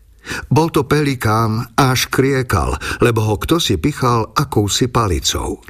Bol to pelikán až kriekal, lebo ho kto si pichal akousi palicou.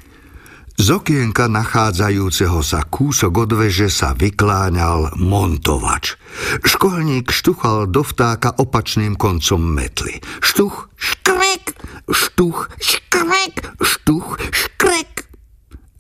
Z okienka nachádzajúceho sa kúsok od veže sa vykláňal montovač. Školník štuchal do vtáka opačným koncom metly. Štuch, škrek, štuch, škrek, štuch, škrek.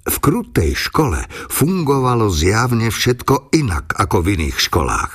V krutej škole fungovalo zjavne všetko inak ako v iných školách.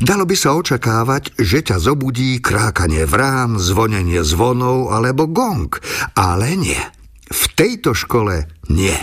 Dalo by sa očakávať, že ťa zobudí krákanie vrán, zvonenie zvonov alebo gong, ale nie. V tejto škole nie.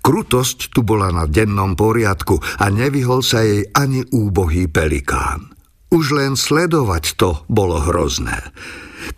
Krutosť tu bola na dennom poriadku a nevyhol sa jej ani úbohý pelikán. Už len sledovať to bolo hrozné.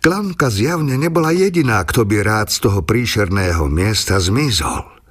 Klanka zjavne nebola jediná, kto by rád z toho príšerného miesta zmizol.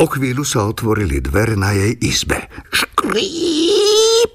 O chvíľu sa otvorili dvere na jej izbe. Škríp!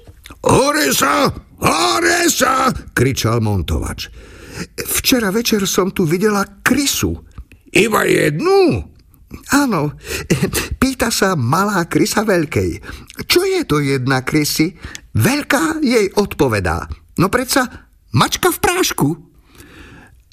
Hore sa! Hore sa! kričal montovač. Včera večer som tu videla krysu. Iba jednu? Áno, pýta sa malá krysa veľkej. Čo je to jedna krysy? Veľká jej odpovedá. No predsa, mačka v prášku.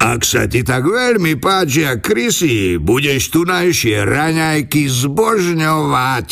Ak sa ti tak veľmi páčia krysy, budeš tunajšie raňajky zbožňovať.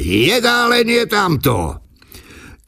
Jedálen je tamto.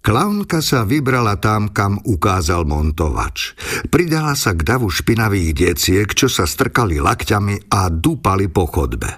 Klaunka sa vybrala tam, kam ukázal montovač. Pridala sa k davu špinavých deciek, čo sa strkali lakťami a dúpali po chodbe.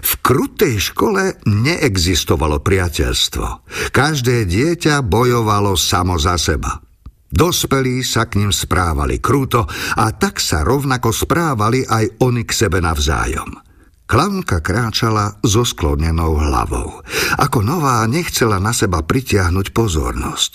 V krutej škole neexistovalo priateľstvo. Každé dieťa bojovalo samo za seba. Dospelí sa k ním správali kruto a tak sa rovnako správali aj oni k sebe navzájom. Klaunka kráčala so sklonenou hlavou. Ako nová nechcela na seba pritiahnuť pozornosť.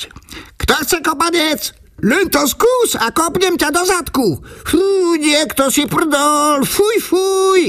Kto chce kopanec? Len to skús a kopnem ťa do zadku. Fú, niekto si prdol, fuj, fuj.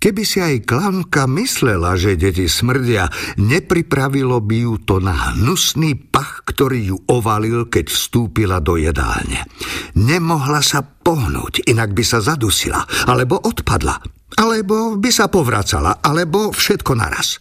Keby si aj klamka myslela, že deti smrdia, nepripravilo by ju to na hnusný pach, ktorý ju ovalil, keď vstúpila do jedálne. Nemohla sa pohnúť, inak by sa zadusila, alebo odpadla, alebo by sa povracala, alebo všetko naraz.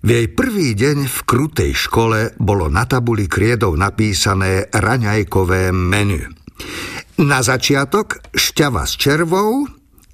V jej prvý deň v krutej škole bolo na tabuli kriedov napísané raňajkové menu. Na začiatok šťava s červou,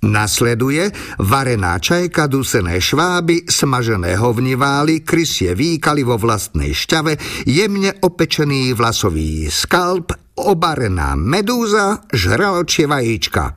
Nasleduje varená čajka, dusené šváby, smažené hovnivály, krysie výkaly vo vlastnej šťave, jemne opečený vlasový skalp, obarená medúza, žraločie vajíčka.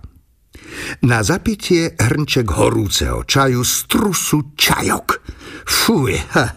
Na zapitie hrnček horúceho čaju z trusu čajok. Fuj, ha,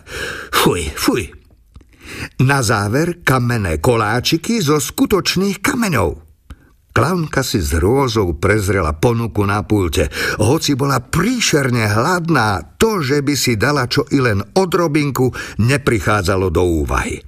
fuj, fuj. Na záver kamenné koláčiky zo skutočných kameňov. Klaunka si s hrôzou prezrela ponuku na pulte. Hoci bola príšerne hladná, to, že by si dala čo i len odrobinku, neprichádzalo do úvahy.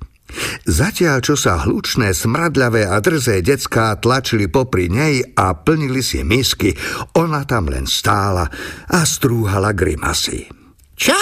Zatiaľ, čo sa hlučné, smradľavé a drzé decká tlačili popri nej a plnili si misky, ona tam len stála a strúhala grimasy. Čá!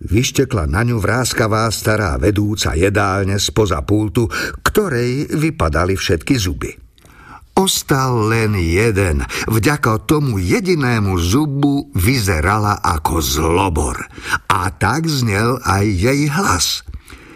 Vyštekla na ňu vráskavá stará vedúca jedálne spoza pultu, ktorej vypadali všetky zuby. Ostal len jeden. Vďaka tomu jedinému zubu vyzerala ako zlobor. A tak znel aj jej hlas.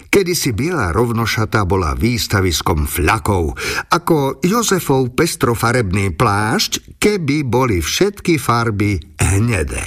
Kedysi biela rovnošata bola výstaviskom fľakov, ako Jozefov pestrofarebný plášť, keby boli všetky farby hnedé.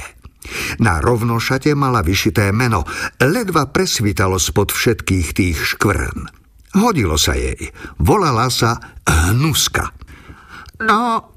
Na rovnošate mala vyšité meno, ledva presvítalo spod všetkých tých škvrn. Hodilo sa jej. Volala sa Hnuska. No,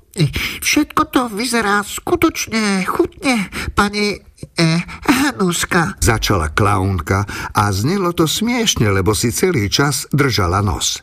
všetko to vyzerá skutočne chutne, pani e, Hanuska. Začala klaunka a znelo to smiešne, lebo si celý čas držala nos.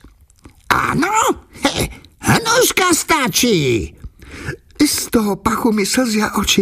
Áno, he, Hanuska stačí. Z toho pachu mi slzia oči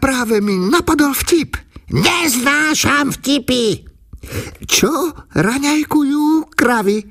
práve mi napadol vtip. Neznášam vtipy. Čo raňajkujú kravy?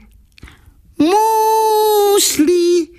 Musli.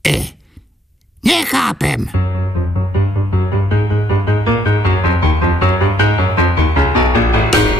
E, nechápem.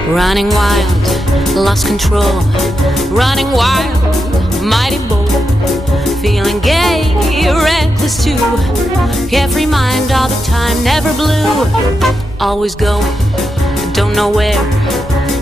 Running wild, lost control. Running wild, mighty bold. Feeling gay, reckless too. Carefree mind all the time, never blue. Always going, don't know where.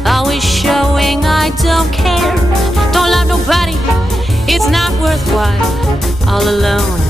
Always showing I don't care. Don't love nobody it's not worthwhile. All alone,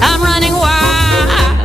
I'm running wild.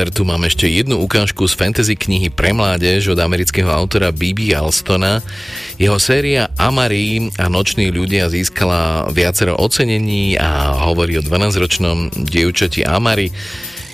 Záver tu mám ešte jednu ukážku z fantasy knihy pre mládež od amerického autora B.B. Alstona. Jeho séria Amari a Noční ľudia získala viacero ocenení a hovorí o 12-ročnom dievčati Amari,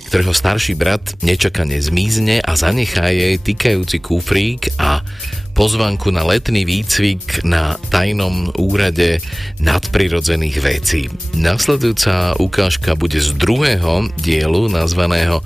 ktorého starší brat nečakane zmizne a zanechá jej týkajúci kufrík pozvanku na letný výcvik na tajnom úrade nadprirodzených vecí. Nasledujúca ukážka bude z druhého dielu nazvaného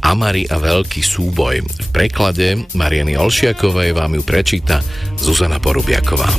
Amari a veľký súboj. V preklade Mariany Olšiakovej vám ju prečíta Zuzana Porubiaková.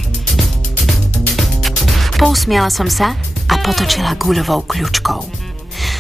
Pousmiala som sa a potočila guľovou kľučkou.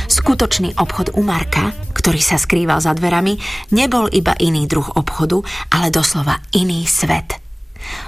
Skutočný obchod u Marka, ktorý sa skrýval za dverami, nebol iba iný druh obchodu, ale doslova iný svet.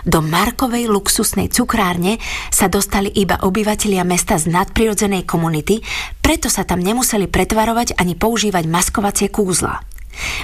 Do Markovej luxusnej cukrárne sa dostali iba obyvatelia mesta z nadprirodzenej komunity, preto sa tam nemuseli pretvarovať ani používať maskovacie kúzla.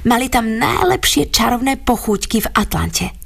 Mali tam najlepšie čarovné pochúťky v Atlante –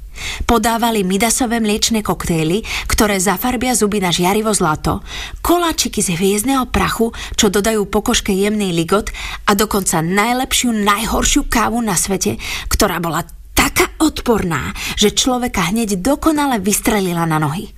Podávali midasové mliečne koktejly, ktoré zafarbia zuby na žiarivo zlato, koláčiky z hviezdneho prachu, čo dodajú pokožke jemný ligot a dokonca najlepšiu, najhoršiu kávu na svete, ktorá bola taká odporná, že človeka hneď dokonale vystrelila na nohy.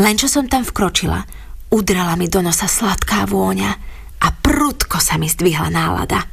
Len čo som tam vkročila, udrala mi do nosa sladká vôňa a prudko sa mi zdvihla nálada.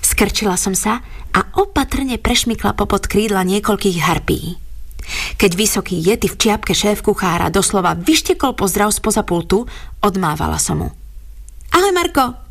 Skrčila som sa a opatrne prešmykla popod krídla niekoľkých harpí. Keď vysoký jety v čiapke šéf kuchára doslova vyštekol pozdrav spoza pultu, odmávala som mu. Ahoj Marko!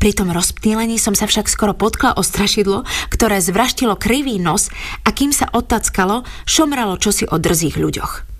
Pri tom rozptýlení som sa však skoro potkla o strašidlo, ktoré zvraštilo krivý nos a kým sa odtackalo, šomralo čosi o drzých ľuďoch.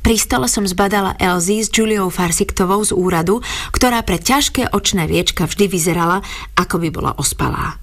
Pri stole som zbadala Elzy s Juliou Farsiktovou z úradu, ktorá pre ťažké očné viečka vždy vyzerala, ako by bola ospalá.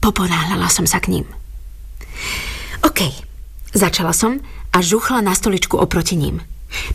Poponáhľala som sa k ním. OK, začala som a žuchla na stoličku oproti ním.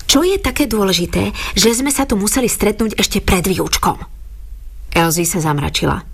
Čo je také dôležité, že sme sa tu museli stretnúť ešte pred výučkom? Elzy sa zamračila.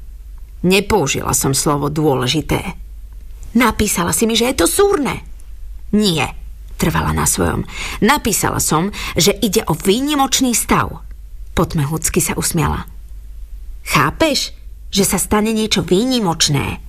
Nepoužila som slovo dôležité. Napísala si mi, že je to súrne. Nie, trvala na svojom. Napísala som, že ide o výnimočný stav. Potmehúcky sa usmiala. Chápeš, že sa stane niečo výnimočné?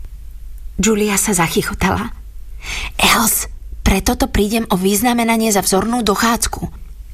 Julia sa zachychotala. Els, preto to prídem o významenanie za vzornú dochádzku.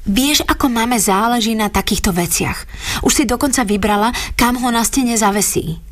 Vieš, ako máme záleží na takýchto veciach. Už si dokonca vybrala, kam ho na stene zavesí.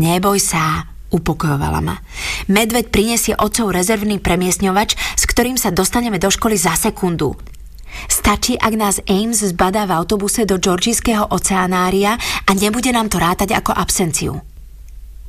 Neboj sa, upokojovala ma. Medveď prinesie otcov rezervný premiesňovač, s ktorým sa dostaneme do školy za sekundu. Stačí, ak nás Ames zbadá v autobuse do Georgijského oceánária a nebude nám to rátať ako absenciu.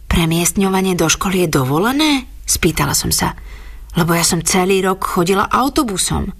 Premiestňovanie do školy je dovolené? Spýtala som sa, lebo ja som celý rok chodila autobusom.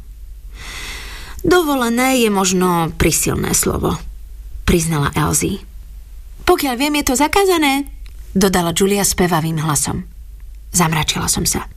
Dovolené je možno prisilné slovo, priznala Elzy. Pokiaľ viem, je to zakázané, dodala Julia spevavým hlasom. Zamračila som sa.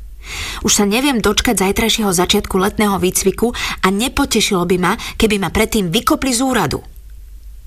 Už sa neviem dočkať zajtrajšieho začiatku letného výcviku a nepotešilo by ma, keby ma predtým vykopli z úradu.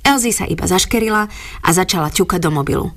Elzy sa iba zaškerila a začala ťukať do mobilu.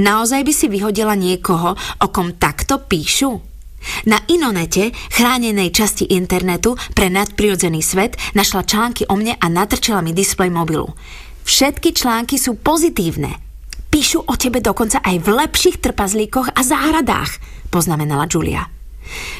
Naozaj by si vyhodila niekoho, o kom takto píšu? Na Inonete, chránenej časti internetu pre nadprirodzený svet, našla články o mne a natrčila mi displej mobilu. Všetky články sú pozitívne – Píšu o tebe dokonca aj v lepších trpazlíkoch a záhradách, poznamenala Julia.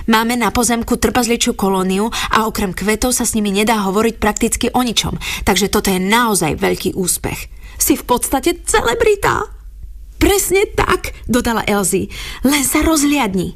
Máme na pozemku trpazličiu kolóniu a okrem kvetov sa s nimi nedá hovoriť prakticky o ničom, takže toto je naozaj veľký úspech. Si v podstate celebrita. Presne tak, dodala Elzy. Len sa rozliadni.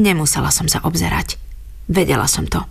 Nemusela som sa obzerať. Vedela som to.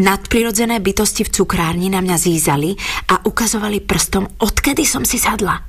Nadprirodzené bytosti v cukrárni na mňa zízali a ukazovali prstom, odkedy som si sadla.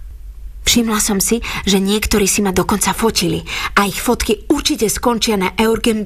Všimla som si, že niektorí si ma dokonca fotili a ich fotky určite skončia na Eurgen,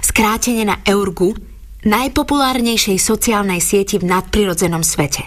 skrátene na Eurgu, najpopulárnejšej sociálnej sieti v nadprirodzenom svete.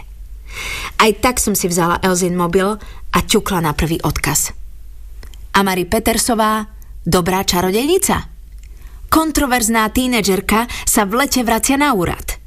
Aj tak som si vzala Elzin mobil a ťukla na prvý odkaz. Amari Petersová, dobrá čarodejnica? Kontroverzná tínedžerka sa v lete vracia na úrad.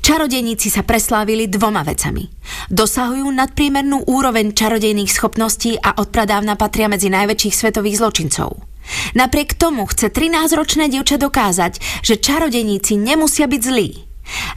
Čarodejníci sa preslávili dvoma vecami. Dosahujú nadpriemernú úroveň čarodejných schopností a odpradávna patria medzi najväčších svetových zločincov. Napriek tomu chce 13-ročné dievča dokázať, že čarodejníci nemusia byť zlí.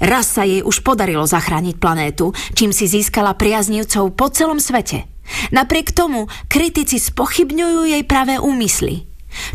Raz sa jej už podarilo zachrániť planétu, čím si získala priaznivcov po celom svete. Napriek tomu kritici spochybňujú jej pravé úmysly.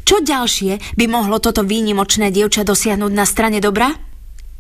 Čo ďalšie by mohlo toto výnimočné dievča dosiahnuť na strane dobra?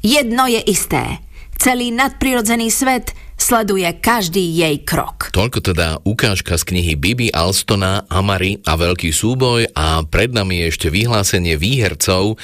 Jedno je isté. Celý nadprirodzený svet sleduje každý jej krok. Toľko teda ukážka z knihy Bibi Alstona, Amary a Veľký súboj a pred nami je ešte vyhlásenie výhercov,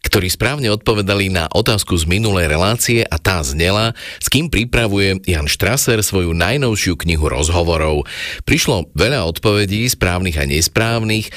ktorí správne odpovedali na otázku z minulej relácie a tá znela, s kým pripravuje Jan Štraser svoju najnovšiu knihu rozhovorov. Prišlo veľa odpovedí, správnych a nesprávnych.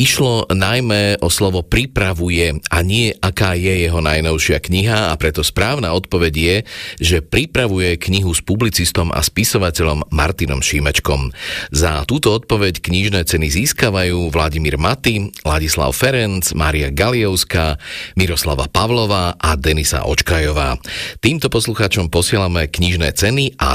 Išlo najmä o slovo pripravuje a nie aká je jeho najnovšia kniha a preto správna odpoveď je, že pripravuje knihu s publicistom a spisovateľom Martinom Šímečkom. Za túto odpoveď knižné ceny získavajú Vladimír Maty, Ladislav Ferenc, Mária Galievská, Miroslava Pavlová a Denisa Očkajová. Týmto poslucháčom posielame knižné ceny a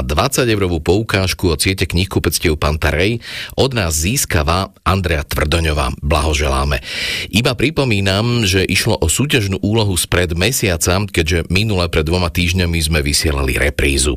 20 eurovú poukážku od siete knihkupectiev Pantarej od nás získava Andrea Tvrdoňová. Blahoželáme. Iba pripomínam, že išlo o súťažnú úlohu spred mesiaca, keďže minule pred dvoma týždňami sme vysielali reprízu.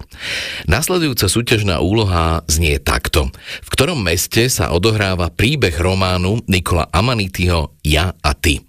Nasledujúca súťažná úloha znie takto. V ktorom meste sa odohráva príbeh románu Nikola Amanitiho Ja a ty?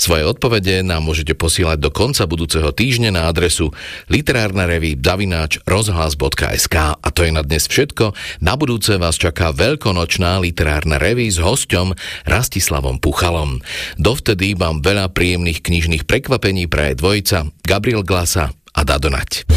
Svoje odpovede nám môžete posielať do konca budúceho týždňa na adresu literárna revy zavináč rozhlas.sk a to je na dnes všetko. Na budúce vás čaká veľkonočná literárna revy s hosťom Rastislavom Puchalom. Dovtedy vám veľa príjemných knižných prekvapení praje dvojica Gabriel Glasa a Dadonať.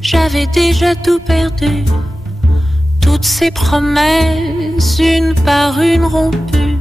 J'avais déjà tout perdu. Toutes ces promesses, une par une rompues.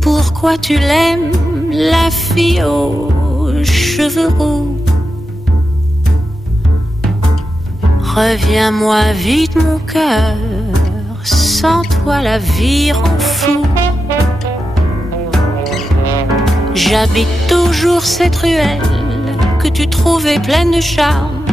Pourquoi tu l'aimes, la fille aux cheveux roux? Reviens-moi vite, mon cœur, sans toi la vie rend fou. J'habite toujours cette ruelle que tu trouvais pleine de charme.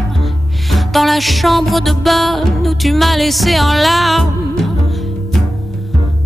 Dans la chambre de bonne où tu m'as laissé en larmes.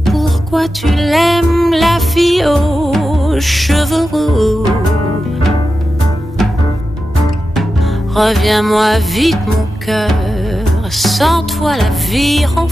Pourquoi tu l'aimes, la fille aux cheveux roux? Reviens-moi vite, mon cœur, sans toi la vie rend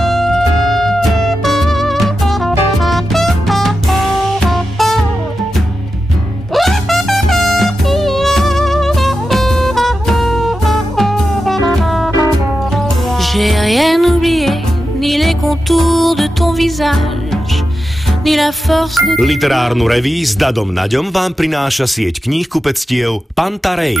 Literárnu reví s Dadom Naďom vám prináša sieť kníh kupectiev Pantarej.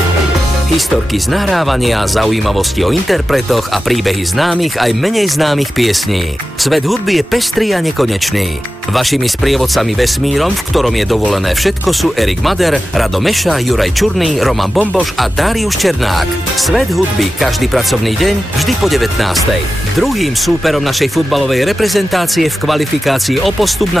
Historky z nahrávania, zaujímavosti o interpretoch a príbehy známych aj menej známych piesní. Svet hudby je pestrý a nekonečný. Vašimi sprievodcami vesmírom, v ktorom je dovolené všetko, sú Erik Mader, Rado Meša, Juraj Čurný, Roman Bomboš a Darius Černák. Svet hudby každý pracovný deň, vždy po 19. Druhým súperom našej futbalovej reprezentácie v kvalifikácii o postup na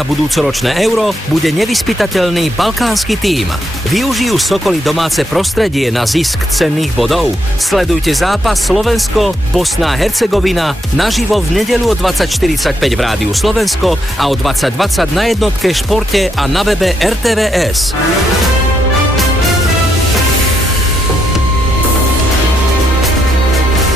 budúcoročné euro bude nevyspytateľný balkánsky tím. Využijú Sokoli domáce prostredie na zisk cenných bodov. Sledujte zápas Slovensko, Bosná Hercegovina naživo v nedelu o 20.45 v Rádiu Slovensko a o 20 2020 na jednotke, športe a na webe RTVS.